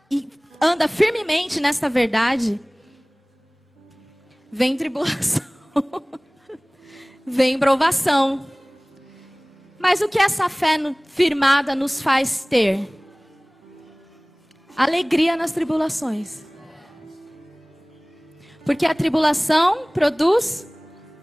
e anda firmemente nesta verdade, vem tribulação, vem provação. Mas o que essa fé firmada nos faz ter? Alegria nas tribulações. Porque a tribulação produz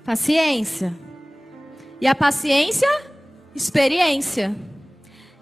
paciência. E a paciência, experiência.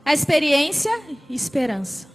A experiência, esperança.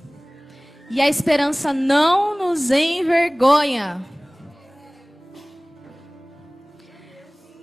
E a esperança não nos envergonha.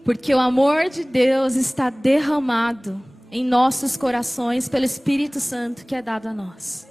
Porque o amor de Deus está derramado em nossos corações pelo Espírito Santo que é dado a nós.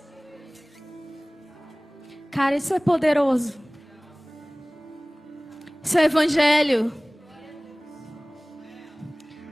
Cara, isso é poderoso. É evangelho.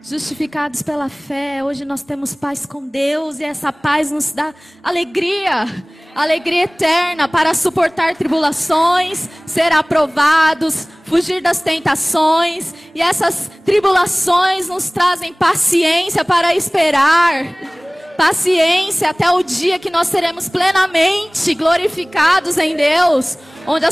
Justificados pela fé, hoje nós temos paz com Deus e essa paz nos dá alegria, alegria eterna para suportar tribulações, ser aprovados, fugir das tentações, e essas tribulações nos trazem paciência para esperar. Paciência até o dia que nós seremos plenamente glorificados em Deus, onde a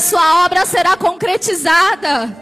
sua obra será concretizada.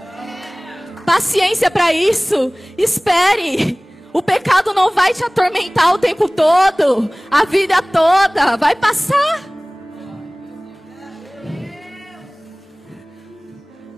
Paciência para isso. Espere. O pecado não vai te atormentar o tempo todo, a vida toda, vai passar.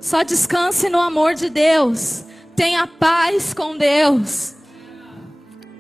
Só descanse no amor de Deus. Tenha paz com Deus.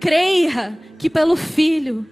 Creia que pelo Filho,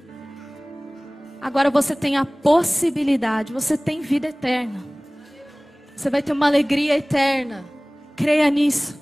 agora você tem a possibilidade, você tem vida eterna. Você vai ter uma alegria eterna. Creia nisso.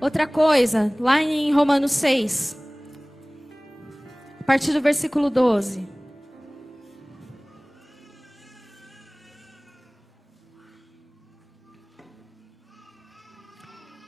Outra coisa, lá em Romanos 6, a partir do versículo 12.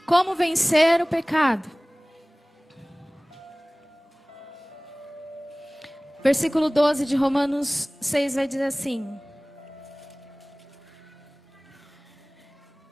Como vencer o pecado? Versículo 12 de Romanos 6 vai dizer assim: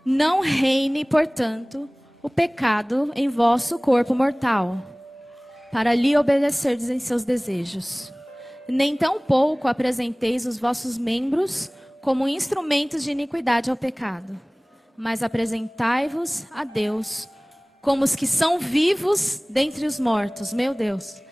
Não reine, portanto, o pecado em vosso corpo mortal, para lhe obedecerdes em seus desejos. Nem tampouco apresenteis os vossos membros como instrumentos de iniquidade ao pecado, mas apresentai-vos a Deus como os que são vivos dentre os mortos, meu Deus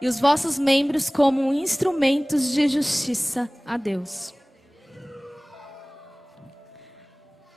e os vossos membros como instrumentos de justiça a Deus.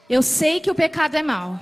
Eu sei que o pecado é mau.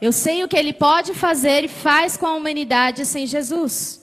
Eu sei o que ele pode fazer e faz com a humanidade sem Jesus.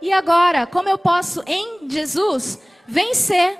E agora, como eu posso em Jesus vencer?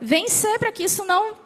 Vencer para que isso não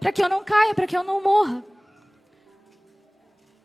para que eu não caia, para que eu não morra.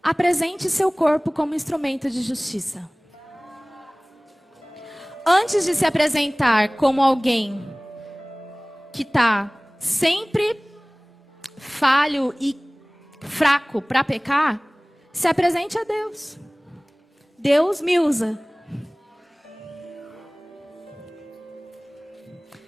Apresente seu corpo como instrumento de justiça. Antes de se apresentar como alguém que está sempre falho e fraco para pecar, se apresente a Deus. Deus me usa.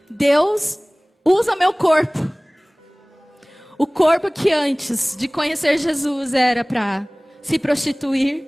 Deus usa meu corpo. O corpo que antes de conhecer Jesus era para se prostituir,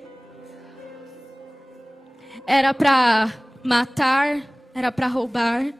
era para matar, era para roubar.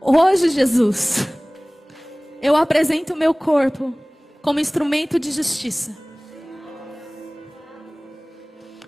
Hoje, Jesus, eu apresento o meu corpo como instrumento de justiça.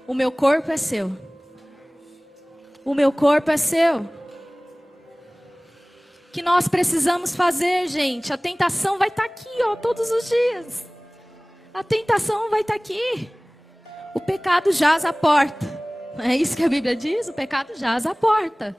O meu corpo é seu. O meu corpo é seu que nós precisamos fazer, gente. A tentação vai estar tá aqui, ó, todos os dias. A tentação vai estar tá aqui. O pecado jaz à porta. É isso que a Bíblia diz? O pecado jaz à porta.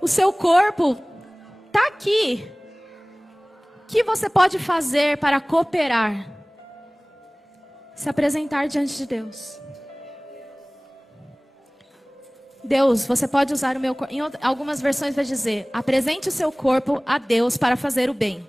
O seu corpo está aqui. O que você pode fazer para cooperar? Se apresentar diante de Deus. Deus, você pode usar o meu corpo. Em algumas versões vai dizer: apresente o seu corpo a Deus para fazer o bem.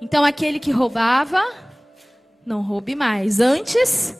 Então, aquele que roubava, não roube mais. Antes,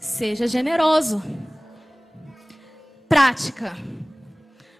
seja generoso. Prática.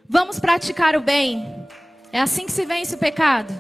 Vamos praticar o bem. É assim que se vence o pecado.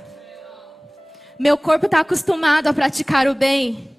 Meu corpo está acostumado a praticar o bem.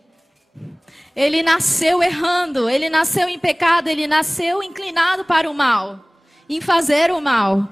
Ele nasceu errando, ele nasceu em pecado, ele nasceu inclinado para o mal, em fazer o mal.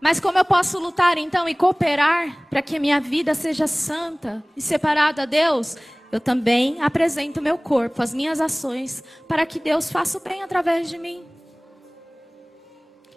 Mas como eu posso lutar então e cooperar para que minha vida seja santa e separada a Deus? Eu também apresento meu corpo, as minhas ações, para que Deus faça o bem através de mim.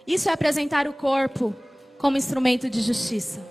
Isso é apresentar o corpo como instrumento de justiça.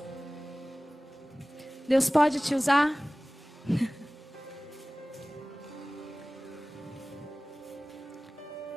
Deus pode te usar?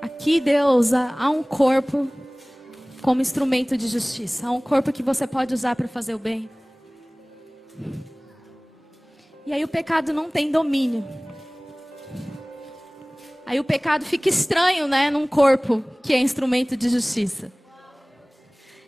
Aqui, Deus, há um corpo como instrumento de justiça. Há um corpo que você pode usar para fazer o bem. E aí o pecado não tem domínio. Aí o pecado fica estranho, né, num corpo que é instrumento de justiça.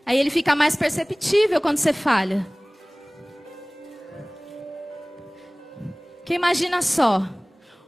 Aí ele fica mais perceptível quando você falha. Que imagina só,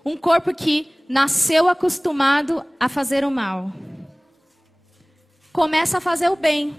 um corpo que nasceu acostumado a fazer o mal. Começa a fazer o bem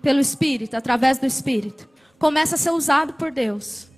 pelo Espírito, através do Espírito. Começa a ser usado por Deus.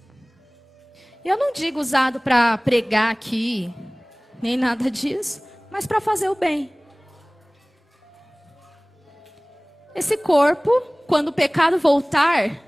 Eu não digo usado para pregar aqui, nem nada disso, mas para fazer o bem. Esse corpo, quando o pecado voltar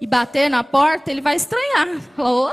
e bater na porta, ele vai estranhar. Oh,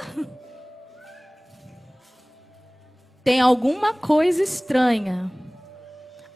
tem alguma coisa estranha.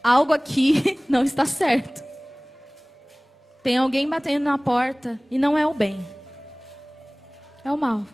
Algo aqui não está certo. Tem alguém batendo na porta e não é o bem. É o mal.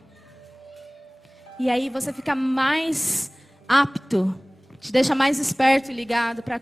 E aí você fica mais apto, te deixa mais esperto e ligado para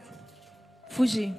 fugir.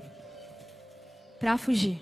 Para fugir.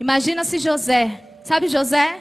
Imagina se José, sabe José?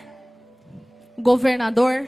O governador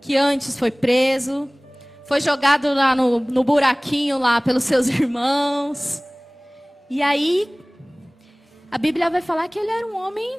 que antes foi preso, foi jogado lá no, no buraquinho lá pelos seus irmãos. E aí, a Bíblia vai falar que ele era um homem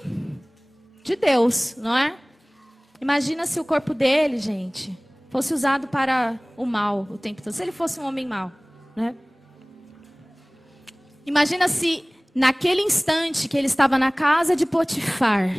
de Deus, não é? Imagina se o corpo dele, gente, fosse usado para o mal o tempo todo. Se ele fosse um homem mau, né? Imagina se naquele instante que ele estava na casa de Potifar,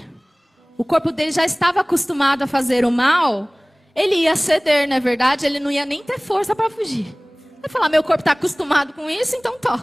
o corpo dele já estava acostumado a fazer o mal, ele ia ceder, não é verdade? Ele não ia nem ter força para fugir. Vai falar, meu corpo está acostumado com isso, então tô.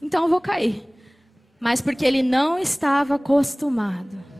Então eu vou cair. Mas porque ele não estava acostumado.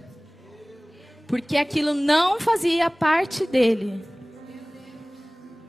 Porque aquilo não fazia parte dele.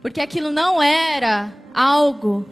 Porque aquilo não era algo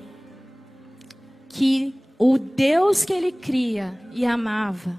que o Deus que ele cria e amava.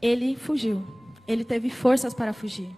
Ele fugiu ele teve forças para fugir.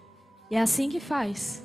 E é assim que faz.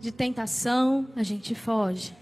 De tentação, a gente foge.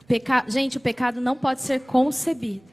O peca... Gente, o pecado não pode ser concebido.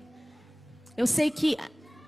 Eu sei que,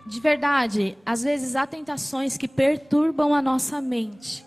de verdade, às vezes há tentações que perturbam a nossa mente.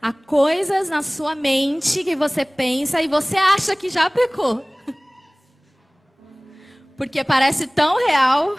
Há coisas na sua mente que você pensa e você acha que já pecou. Porque parece tão real,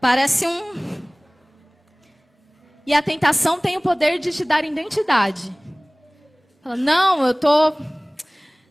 parece um e a tentação tem o poder de te dar identidade. Fala, não, eu tô,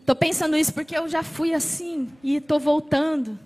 tô pensando isso porque eu já fui assim e estou voltando.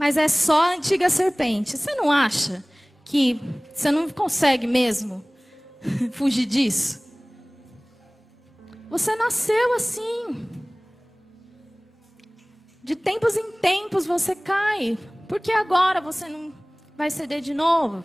Mas é só a antiga serpente. Você não acha que você não consegue mesmo fugir disso? Você nasceu assim. De tempos em tempos você cai. Por que agora você não vai ceder de novo?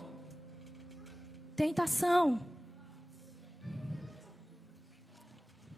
Tentação.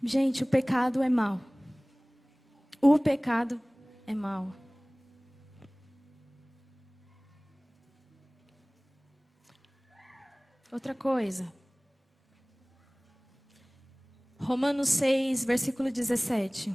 Gente, o pecado é mal. O pecado é mal. Outra coisa. Romanos 6, versículo 17.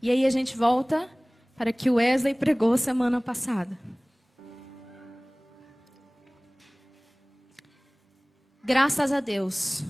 E aí a gente volta para que o Wesley pregou semana passada. Graças a Deus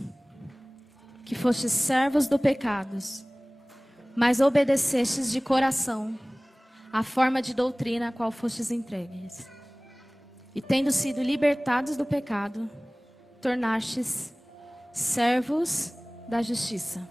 que fostes servos do pecados, mas obedecestes de coração a forma de doutrina a qual fostes entregues. E tendo sido libertados do pecado, tornastes servos da justiça.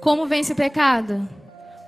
Como vence o pecado?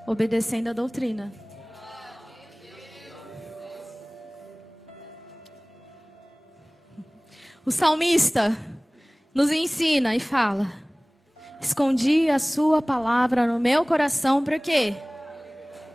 Obedecendo a doutrina. O salmista nos ensina e fala: Escondi a sua palavra no meu coração para quê?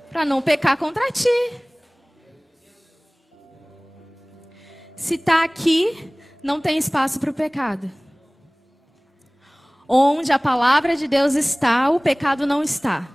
Para não pecar contra ti. Se está aqui, não tem espaço para o pecado. Onde a palavra de Deus está, o pecado não está.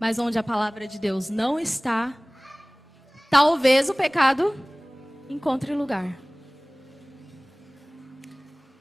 Mas onde a palavra de Deus não está, talvez o pecado encontre lugar.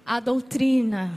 A doutrina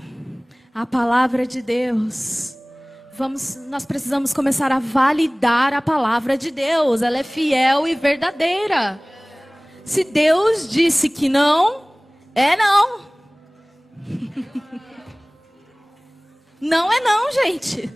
a palavra de Deus. Vamos, nós precisamos começar a validar a palavra de Deus. Ela é fiel e verdadeira. Se Deus disse que não, é não. não é não, gente.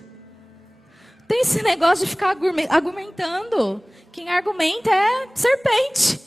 Tem esse negócio de ficar argumentando. Quem argumenta é serpente.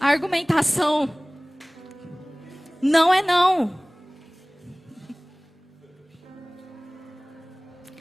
A argumentação não é não.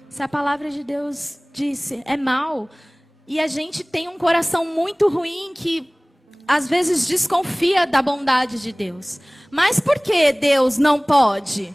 Se a palavra de Deus disse é mal, e a gente tem um coração muito ruim que às vezes desconfia da bondade de Deus. Mas por que Deus não pode?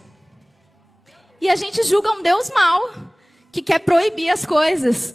E a gente julga um Deus mau, que quer proibir as coisas.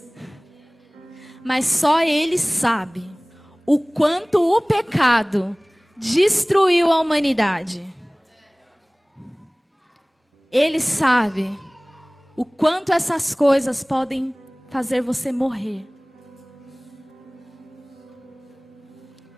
Mas só Ele sabe o quanto o pecado destruiu a humanidade. Ele sabe o quanto essas coisas podem fazer você morrer.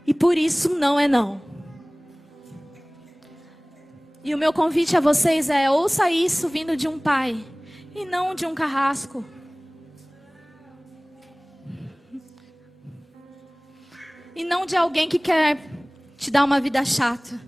E por isso não é não. E o meu convite a vocês é: ouça isso vindo de um pai e não de um carrasco. E não de alguém que quer te dá uma vida chata,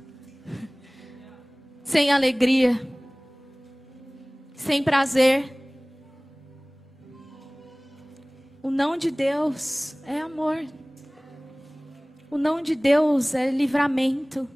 sem alegria, sem prazer. O não de Deus é amor. O não de Deus é livramento.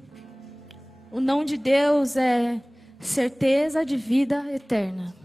O não de Deus é certeza de vida eterna.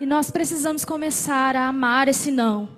E nós precisamos começar a amar esse não.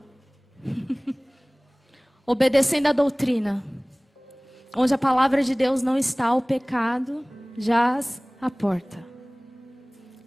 Obedecendo a doutrina. Onde a palavra de Deus não está, o pecado jaz à porta.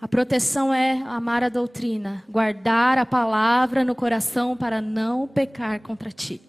A proteção é amar a doutrina, guardar a palavra no coração para não pecar contra ti.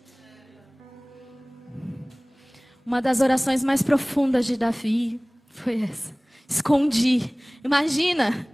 Uma das orações mais profundas de Davi foi essa. Escondi. Imagina.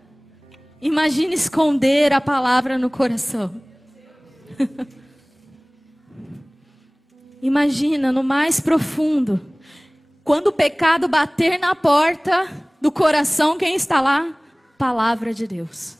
Imagina esconder a palavra no coração. Imagina no mais profundo, quando o pecado bater na porta do coração, quem está lá? Palavra de Deus.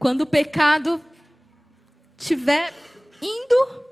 Quando o pecado estiver indo,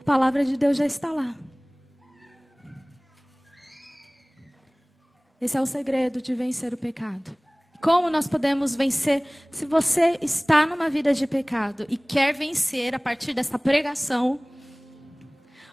a palavra de Deus já está lá. Esse é o segredo de vencer o pecado. Como nós podemos vencer? Se você está numa vida de pecado e quer vencer a partir dessa pregação,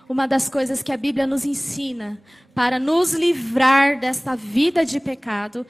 uma das coisas que a Bíblia nos ensina para nos livrar desta vida de pecado,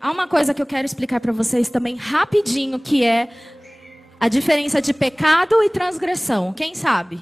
há uma coisa que eu quero explicar para vocês também rapidinho, que é a diferença de pecado e transgressão. Quem sabe?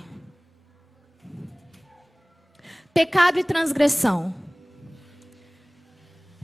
Pecado e transgressão.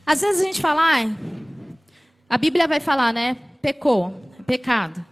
Às vezes a gente fala, ah, a Bíblia vai falar, né? Pecou, pecado.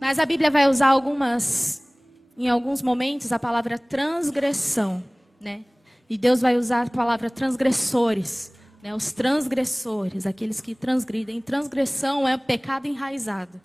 Mas a Bíblia vai usar algumas, em alguns momentos, a palavra transgressão, né? E Deus vai usar a palavra transgressores, né? Os transgressores, aqueles que transgridem. Transgressão é pecado enraizado.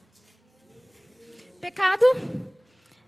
Pecado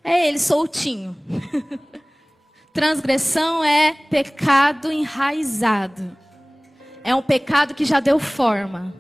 é ele soltinho. Transgressão é pecado enraizado. É um pecado que já deu forma.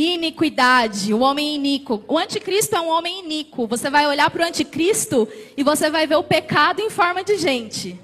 Iniquidade, o homem iníquo. O anticristo é um homem iníquo. Você vai olhar para o anticristo e você vai ver o pecado em forma de gente.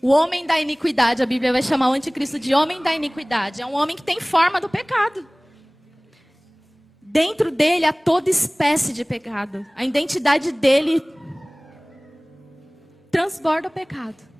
O homem da iniquidade, a Bíblia vai chamar o anticristo de homem da iniquidade. É um homem que tem forma do pecado. Dentro dele há toda espécie de pecado. A identidade dele transborda o pecado.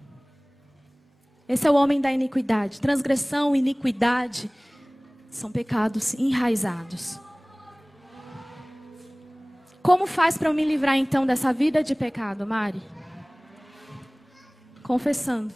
Esse é o homem da iniquidade. Transgressão, iniquidade são pecados enraizados. Como faz para eu me livrar então dessa vida de pecado, Mari? Confessando.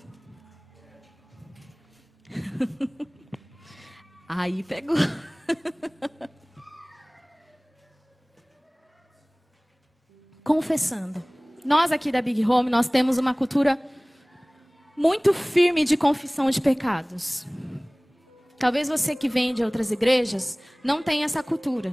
Aí pegou. Confessando. Nós aqui da Big Home, nós temos uma cultura muito firme de confissão de pecados. Talvez você que vem de outras igrejas não tenha essa cultura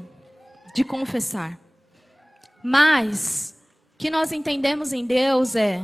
de confessar. Mas que nós entendemos em Deus é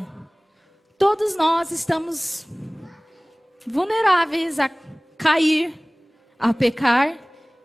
todos nós estamos vulneráveis a cair, a pecar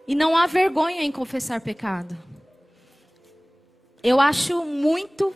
e não há vergonha em confessar pecado. Eu acho muito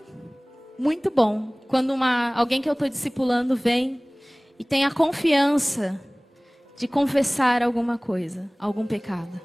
muito bom quando uma, alguém que eu estou discipulando vem e tem a confiança de confessar alguma coisa, algum pecado.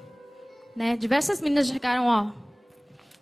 Né? Diversas meninas chegaram, ó,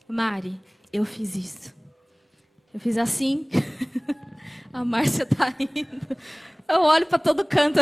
Mari, eu fiz isso. Eu fiz assim. a Márcia tá indo. Eu olho para todo canto.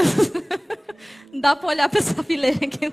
Não dá para olhar para essa fileira aqui.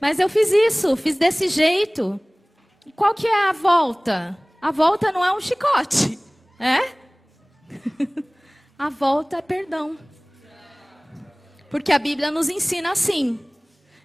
Mas eu fiz isso, fiz desse jeito. Qual que é a volta? A volta não é um chicote, é? A volta é perdão. Porque a Bíblia nos ensina assim: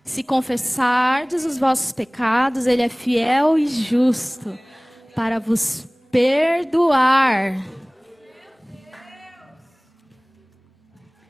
se confessardes os vossos pecados, Ele é fiel e justo para vos perdoar.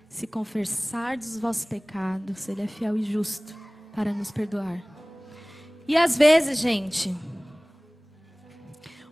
Se confessardes os vossos pecados, Ele é fiel e justo para nos perdoar. E às vezes, gente,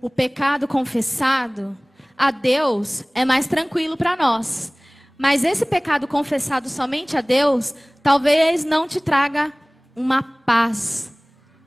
o pecado confessado a Deus é mais tranquilo para nós. Mas esse pecado confessado somente a Deus, talvez não te traga uma paz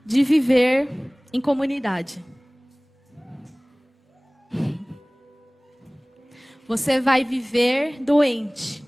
de viver em comunidade. Você vai viver doente.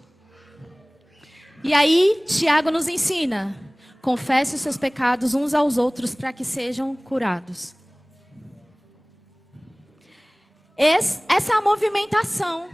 E aí, Tiago nos ensina: confesse os seus pecados uns aos outros para que sejam curados. Essa é a movimentação.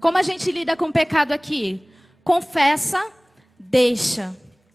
Como a gente lida com o pecado aqui? Confessa, deixa,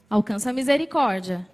alcança a misericórdia.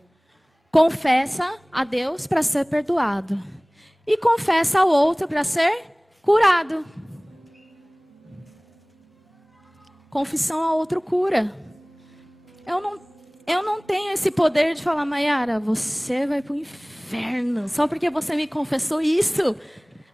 Confessa a Deus para ser perdoado. E confessa ao outro para ser curado. Confissão ao outro cura. Eu não, eu não tenho esse poder de falar, Maiara, você vai para o inferno. Só porque você me confessou isso.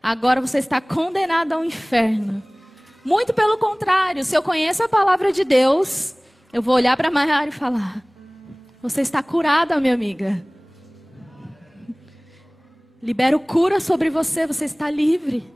Agora você está condenado ao inferno. Muito pelo contrário, se eu conheço a palavra de Deus, eu vou olhar para Maiara e falar: Você está curada, minha amiga. Libero cura sobre você, você está livre.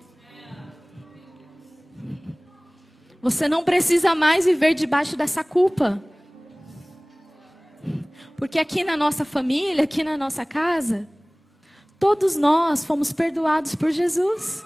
Você não precisa mais viver debaixo dessa culpa. Porque aqui na nossa família, aqui na nossa casa, Todos nós fomos perdoados por Jesus.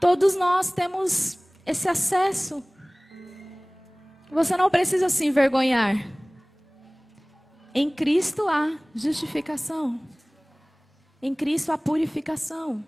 Todos nós temos esse acesso. Você não precisa se envergonhar. Em Cristo há justificação. Em Cristo há purificação.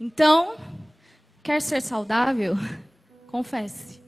Então, quer ser saudável? Confesse.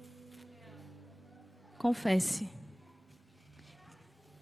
Confesse.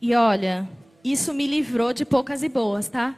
E olha, isso me livrou de poucas e boas, tá?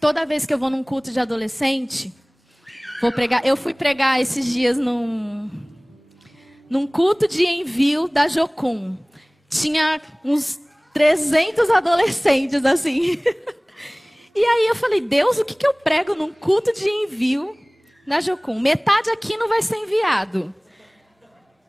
Toda vez que eu vou num culto de adolescente, vou pregar. Eu fui pregar esses dias num, num culto de envio da Jocum. Tinha uns 300 adolescentes assim. E aí eu falei, Deus, o que, que eu prego num culto de envio na Jocum? Metade aqui não vai ser enviado.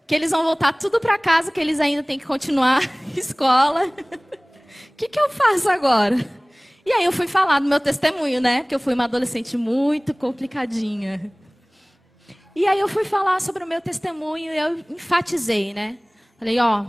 Que eles vão voltar tudo para casa, que eles ainda têm que continuar escola. O que, que eu faço agora? E aí eu fui falar do meu testemunho, né? Que eu fui uma adolescente muito complicadinha. E aí eu fui falar sobre o meu testemunho e eu enfatizei, né? Falei, ó,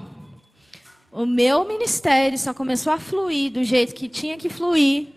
o meu ministério só começou a fluir do jeito que tinha que fluir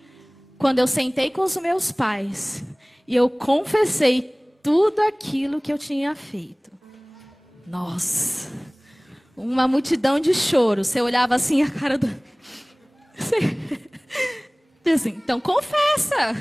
quando eu sentei com os meus pais e eu confessei tudo aquilo que eu tinha feito. Nossa, uma multidão de choro. Você olhava assim a cara do. Assim, então confessa.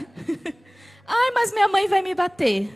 Ai, mas minha mãe vai me bater.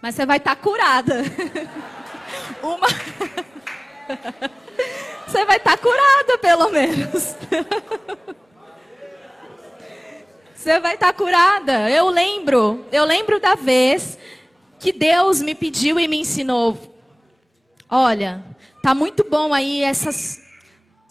Mas você vai estar tá curada. Uma. Você vai estar tá curada, pelo menos. Você vai estar tá curada. Eu lembro, eu lembro da vez que Deus me pediu e me ensinou. Olha, tá muito bom aí essas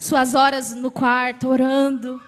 suas horas no quarto orando,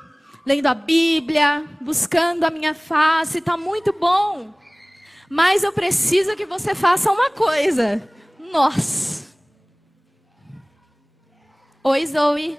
lendo a Bíblia, buscando a minha face, tá muito bom. Mas eu preciso que você faça uma coisa. Nossa. Oi, Zoe.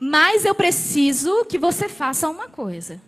Mas eu preciso que você faça uma coisa.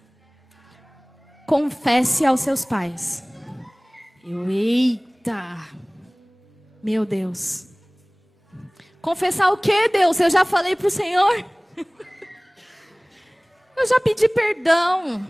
Confesse aos seus pais. Eita. Meu Deus. Confessar o que, Deus? Eu já falei para o Senhor. Eu já pedi perdão.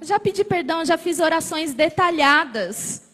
Eu já pedi perdão, já fiz orações detalhadas.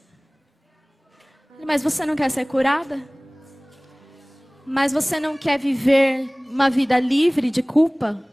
Mas você não quer ser curada? mas você não quer viver uma vida livre de culpa?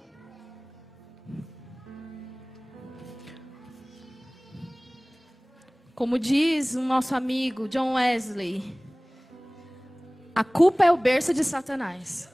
Como diz o nosso amigo John Wesley, a culpa é o berço de Satanás.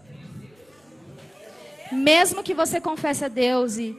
Mesmo que você confesse a Deus e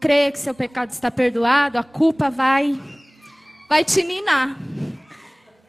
creia que seu pecado está perdoado, a culpa vai vai te minar.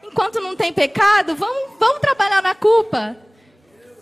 Enquanto não tem pecado, vamos, vamos trabalhar na culpa.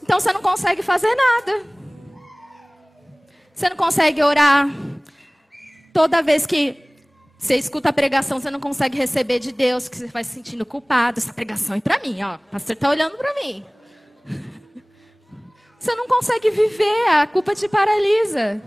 Então você não consegue fazer nada. Você não consegue orar. Toda vez que você escuta a pregação, você não consegue receber de Deus, que você vai se sentindo culpado. Essa pregação é para mim, ó. O pastor está olhando para mim. Você não consegue viver, a culpa te paralisa.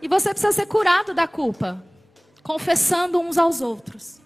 E você precisa ser curado da culpa, confessando uns aos outros.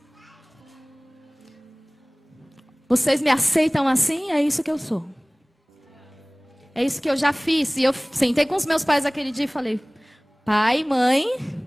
Vocês me aceitam assim? É isso que eu sou. É isso que eu já fiz. E eu sentei com os meus pais aquele dia e falei: pai, mãe,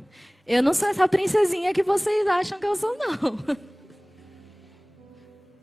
eu não sou essa princesinha que vocês acham que eu sou, não.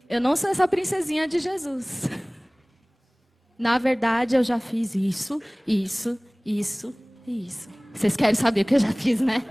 Eu não sou essa princesinha de Jesus. Na verdade, eu já fiz isso, isso, isso e isso. Vocês querem saber o que eu já fiz, né?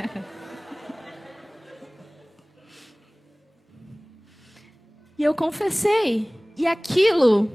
E eu confessei. E aquilo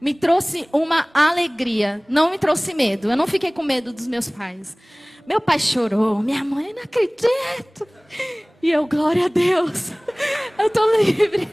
me trouxe uma alegria, não me trouxe medo. Eu não fiquei com medo dos meus pais. Meu pai chorou, minha mãe, não acredito. E eu, glória a Deus, eu estou livre.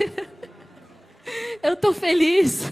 Eu estou feliz.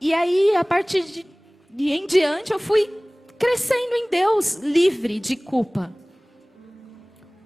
E aí, a partir de, de em diante, eu fui crescendo em Deus, livre de culpa.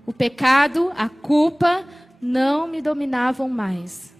O pecado, a culpa não me dominavam mais.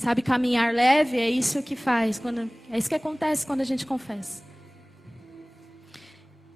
Sabe, caminhar leve é isso que faz, quando, é isso que acontece quando a gente confessa.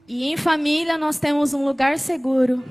E em família nós temos um lugar seguro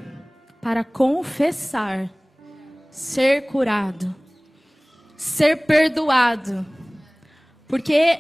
para confessar, ser curado, ser perdoado. Porque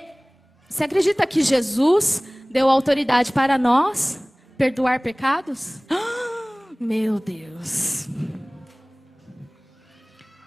você acredita que Jesus deu autoridade para nós perdoar pecados? meu Deus.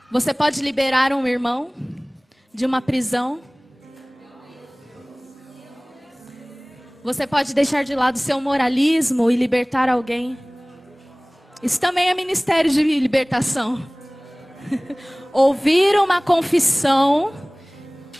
Você pode liberar um irmão de uma prisão. Você pode deixar de lado seu moralismo e libertar alguém. Isso também é ministério de libertação. Ouvir uma confissão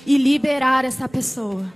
e liberar essa pessoa.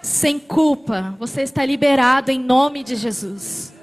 Sem culpa, você está liberado em nome de Jesus.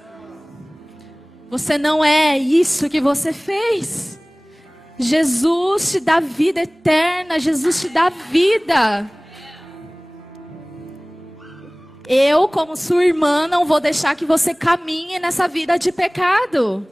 Você não é isso que você fez. Jesus te dá vida eterna, Jesus te dá vida. Eu, como sua irmã, não vou deixar que você caminhe nessa vida de pecado.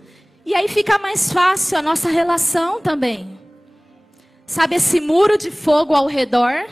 E aí fica mais fácil a nossa relação também. Sabe esse muro de fogo ao redor?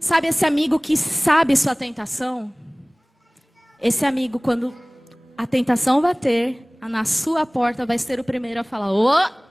Sabe esse amigo que sabe sua tentação? Esse amigo, quando a tentação bater, na sua porta vai ser o primeiro a falar: Ô, oh,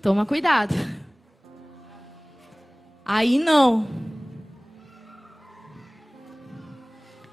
toma cuidado. Aí não.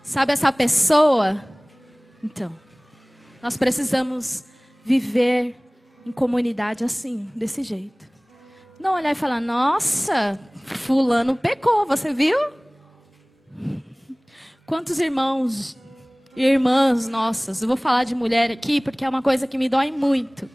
Sabe essa pessoa? Então, nós precisamos viver em comunidade assim, desse jeito. Não olhar e falar, nossa, fulano pecou, você viu? Quantos irmãos e irmãs nossas, eu vou falar de mulher aqui porque é uma coisa que me dói muito.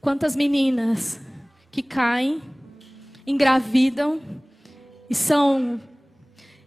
Quantas meninas que caem, engravidam e são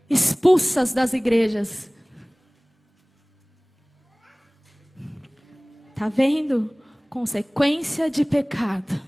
expulsas das igrejas. Tá vendo? Consequência de pecado.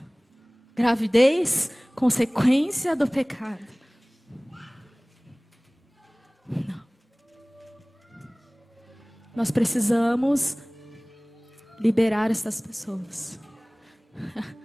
Gravidez, consequência do pecado. Não. Nós precisamos liberar essas pessoas.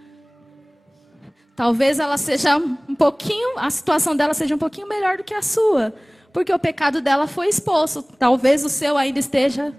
Talvez ela seja um pouquinho, a situação dela seja um pouquinho melhor do que a sua, porque o pecado dela foi exposto. Talvez o seu ainda esteja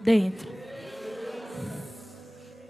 dentro.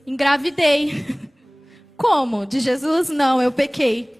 Engravidei. Como? De Jesus? Não, eu pequei.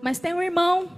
Mas tem um irmão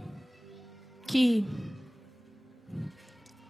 que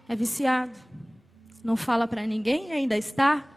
é viciado, não fala para ninguém, ainda está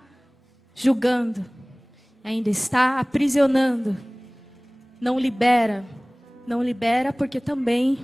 julgando, ainda está aprisionando, não libera não libera porque também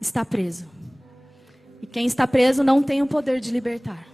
está preso. E quem está preso não tem o poder de libertar.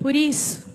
Por isso,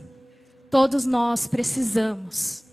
todos nós precisamos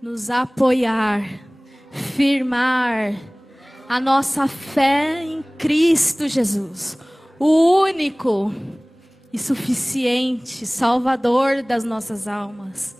nos apoiar, firmar a nossa fé em Cristo Jesus, o único e suficiente Salvador das nossas almas.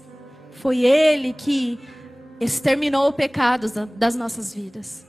Foi Ele que exterminou o pecado das nossas vidas.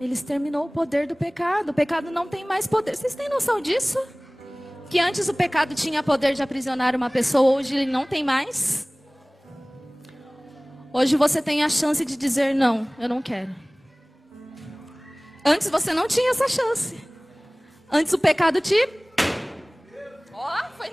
Ele exterminou o poder do pecado. O pecado não tem mais poder. Vocês têm noção disso? Que antes o pecado tinha poder de aprisionar uma pessoa, hoje ele não tem mais? Hoje você tem a chance de dizer não, eu não quero. Antes você não tinha essa chance. Antes o pecado te. Ó, oh, foi...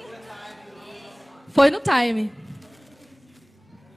foi no time.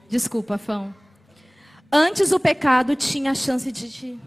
Desculpa, Fão. Antes o pecado tinha a chance de te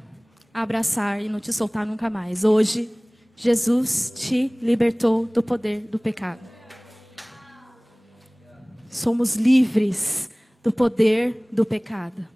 abraçar e não te soltar nunca mais. Hoje, Jesus te libertou do poder do pecado. Somos livres do poder do pecado.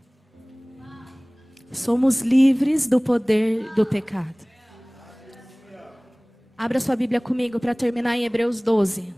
Somos livres do poder do pecado. Abra sua Bíblia comigo para terminar em Hebreus 12.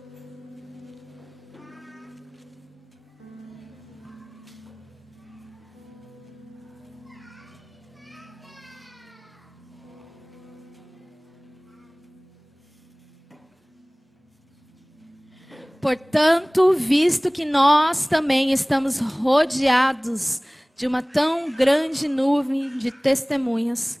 Portanto, visto que nós também estamos rodeados de uma tão grande nuvem de testemunhas,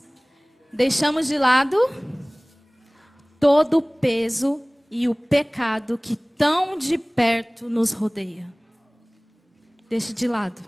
deixamos de lado todo o peso e o pecado que tão de perto nos rodeia. Deixe de lado.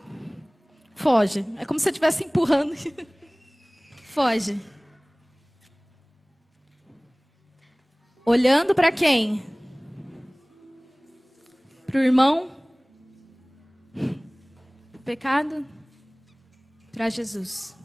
Foge. É como se você estivesse empurrando. Foge. Olhando para quem? Para o irmão, o pecado, para Jesus.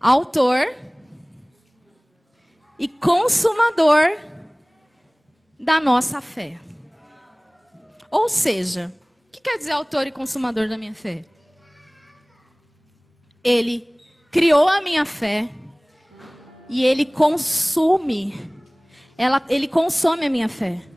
Autor e consumador da nossa fé. Ou seja, o que quer dizer autor e consumador da minha fé? Ele criou a minha fé e ele consome, ela, ele consome a minha fé.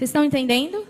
Vocês estão entendendo?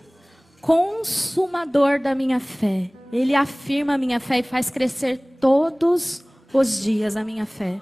Consumador da minha fé. Ele afirma a minha fé e faz crescer todos os dias a minha fé.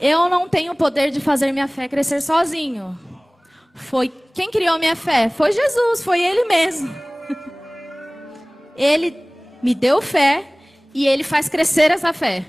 Eu não tenho o poder de fazer minha fé crescer sozinho. Foi quem criou minha fé? Foi Jesus, foi ele mesmo. Ele me deu fé e ele faz crescer essa fé.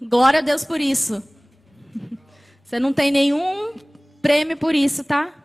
Glória a Deus por isso. Você não tem nenhum prêmio por isso, tá?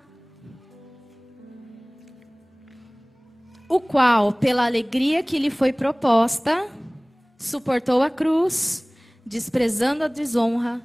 O qual, pela alegria que lhe foi proposta, suportou a cruz, desprezando a desonra,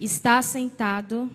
está sentado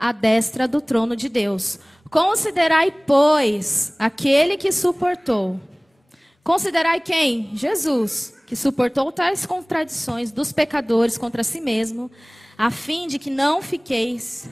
à destra do trono de Deus. Considerai, pois, aquele que suportou. Considerai quem? Jesus, que suportou tais contradições dos pecadores contra si mesmo, a fim de que não fiqueis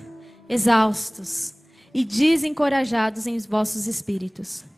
exaustos e desencorajados em vossos espíritos.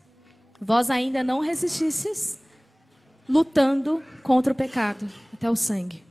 Vós ainda não resististes lutando contra o pecado até o sangue.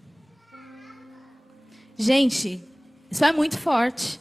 Gente, isso é muito forte.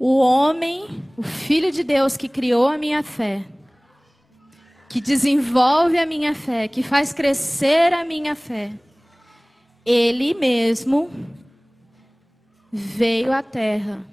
O homem, o filho de Deus que criou a minha fé, que desenvolve a minha fé, que faz crescer a minha fé, ele mesmo veio à terra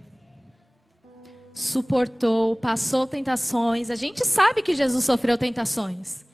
suportou, passou tentações. A gente sabe que Jesus sofreu tentações.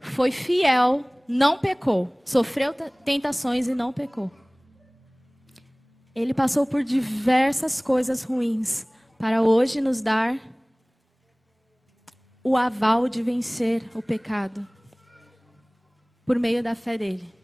Foi fiel, não pecou. Sofreu tentações e não pecou. Ele passou por diversas coisas ruins para hoje nos dar o aval de vencer o pecado por meio da fé dele.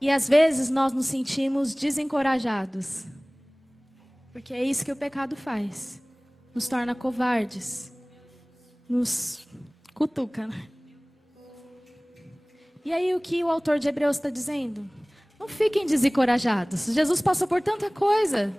E às vezes nós nos sentimos desencorajados porque é isso que o pecado faz. Nos torna covardes. Nos cutuca. Né? E aí o que o autor de Hebreus está dizendo? Não fiquem desencorajados. Jesus passou por tanta coisa.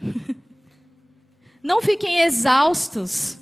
Não fiquem exaustos.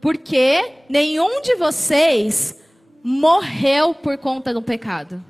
Porque nenhum de vocês morreu por conta do pecado.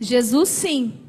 Jesus sim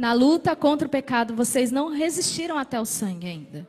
na luta contra o pecado, vocês não resistiram até o sangue ainda.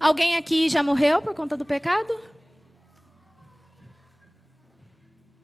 Alguém aqui já morreu por conta do pecado?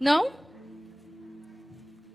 Não?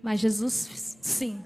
Mas Jesus, sim.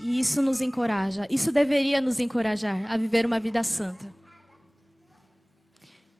E isso nos encoraja, isso deveria nos encorajar a viver uma vida santa.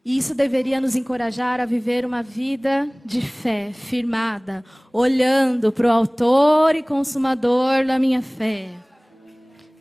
E isso deveria nos encorajar a viver uma vida de fé, firmada, olhando para o Autor e Consumador da minha fé.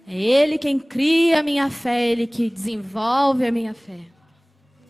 É Ele quem cria a minha fé, Ele que desenvolve a minha fé.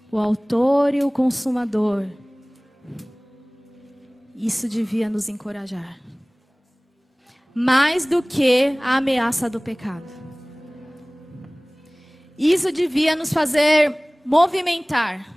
O Autor e o Consumador. Isso devia nos encorajar. Mais do que a ameaça do pecado. Isso devia nos fazer movimentar,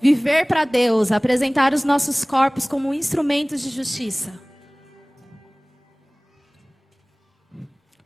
viver para Deus, apresentar os nossos corpos como instrumentos de justiça.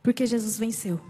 Porque Jesus venceu.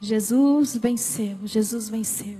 Jesus venceu, Jesus venceu.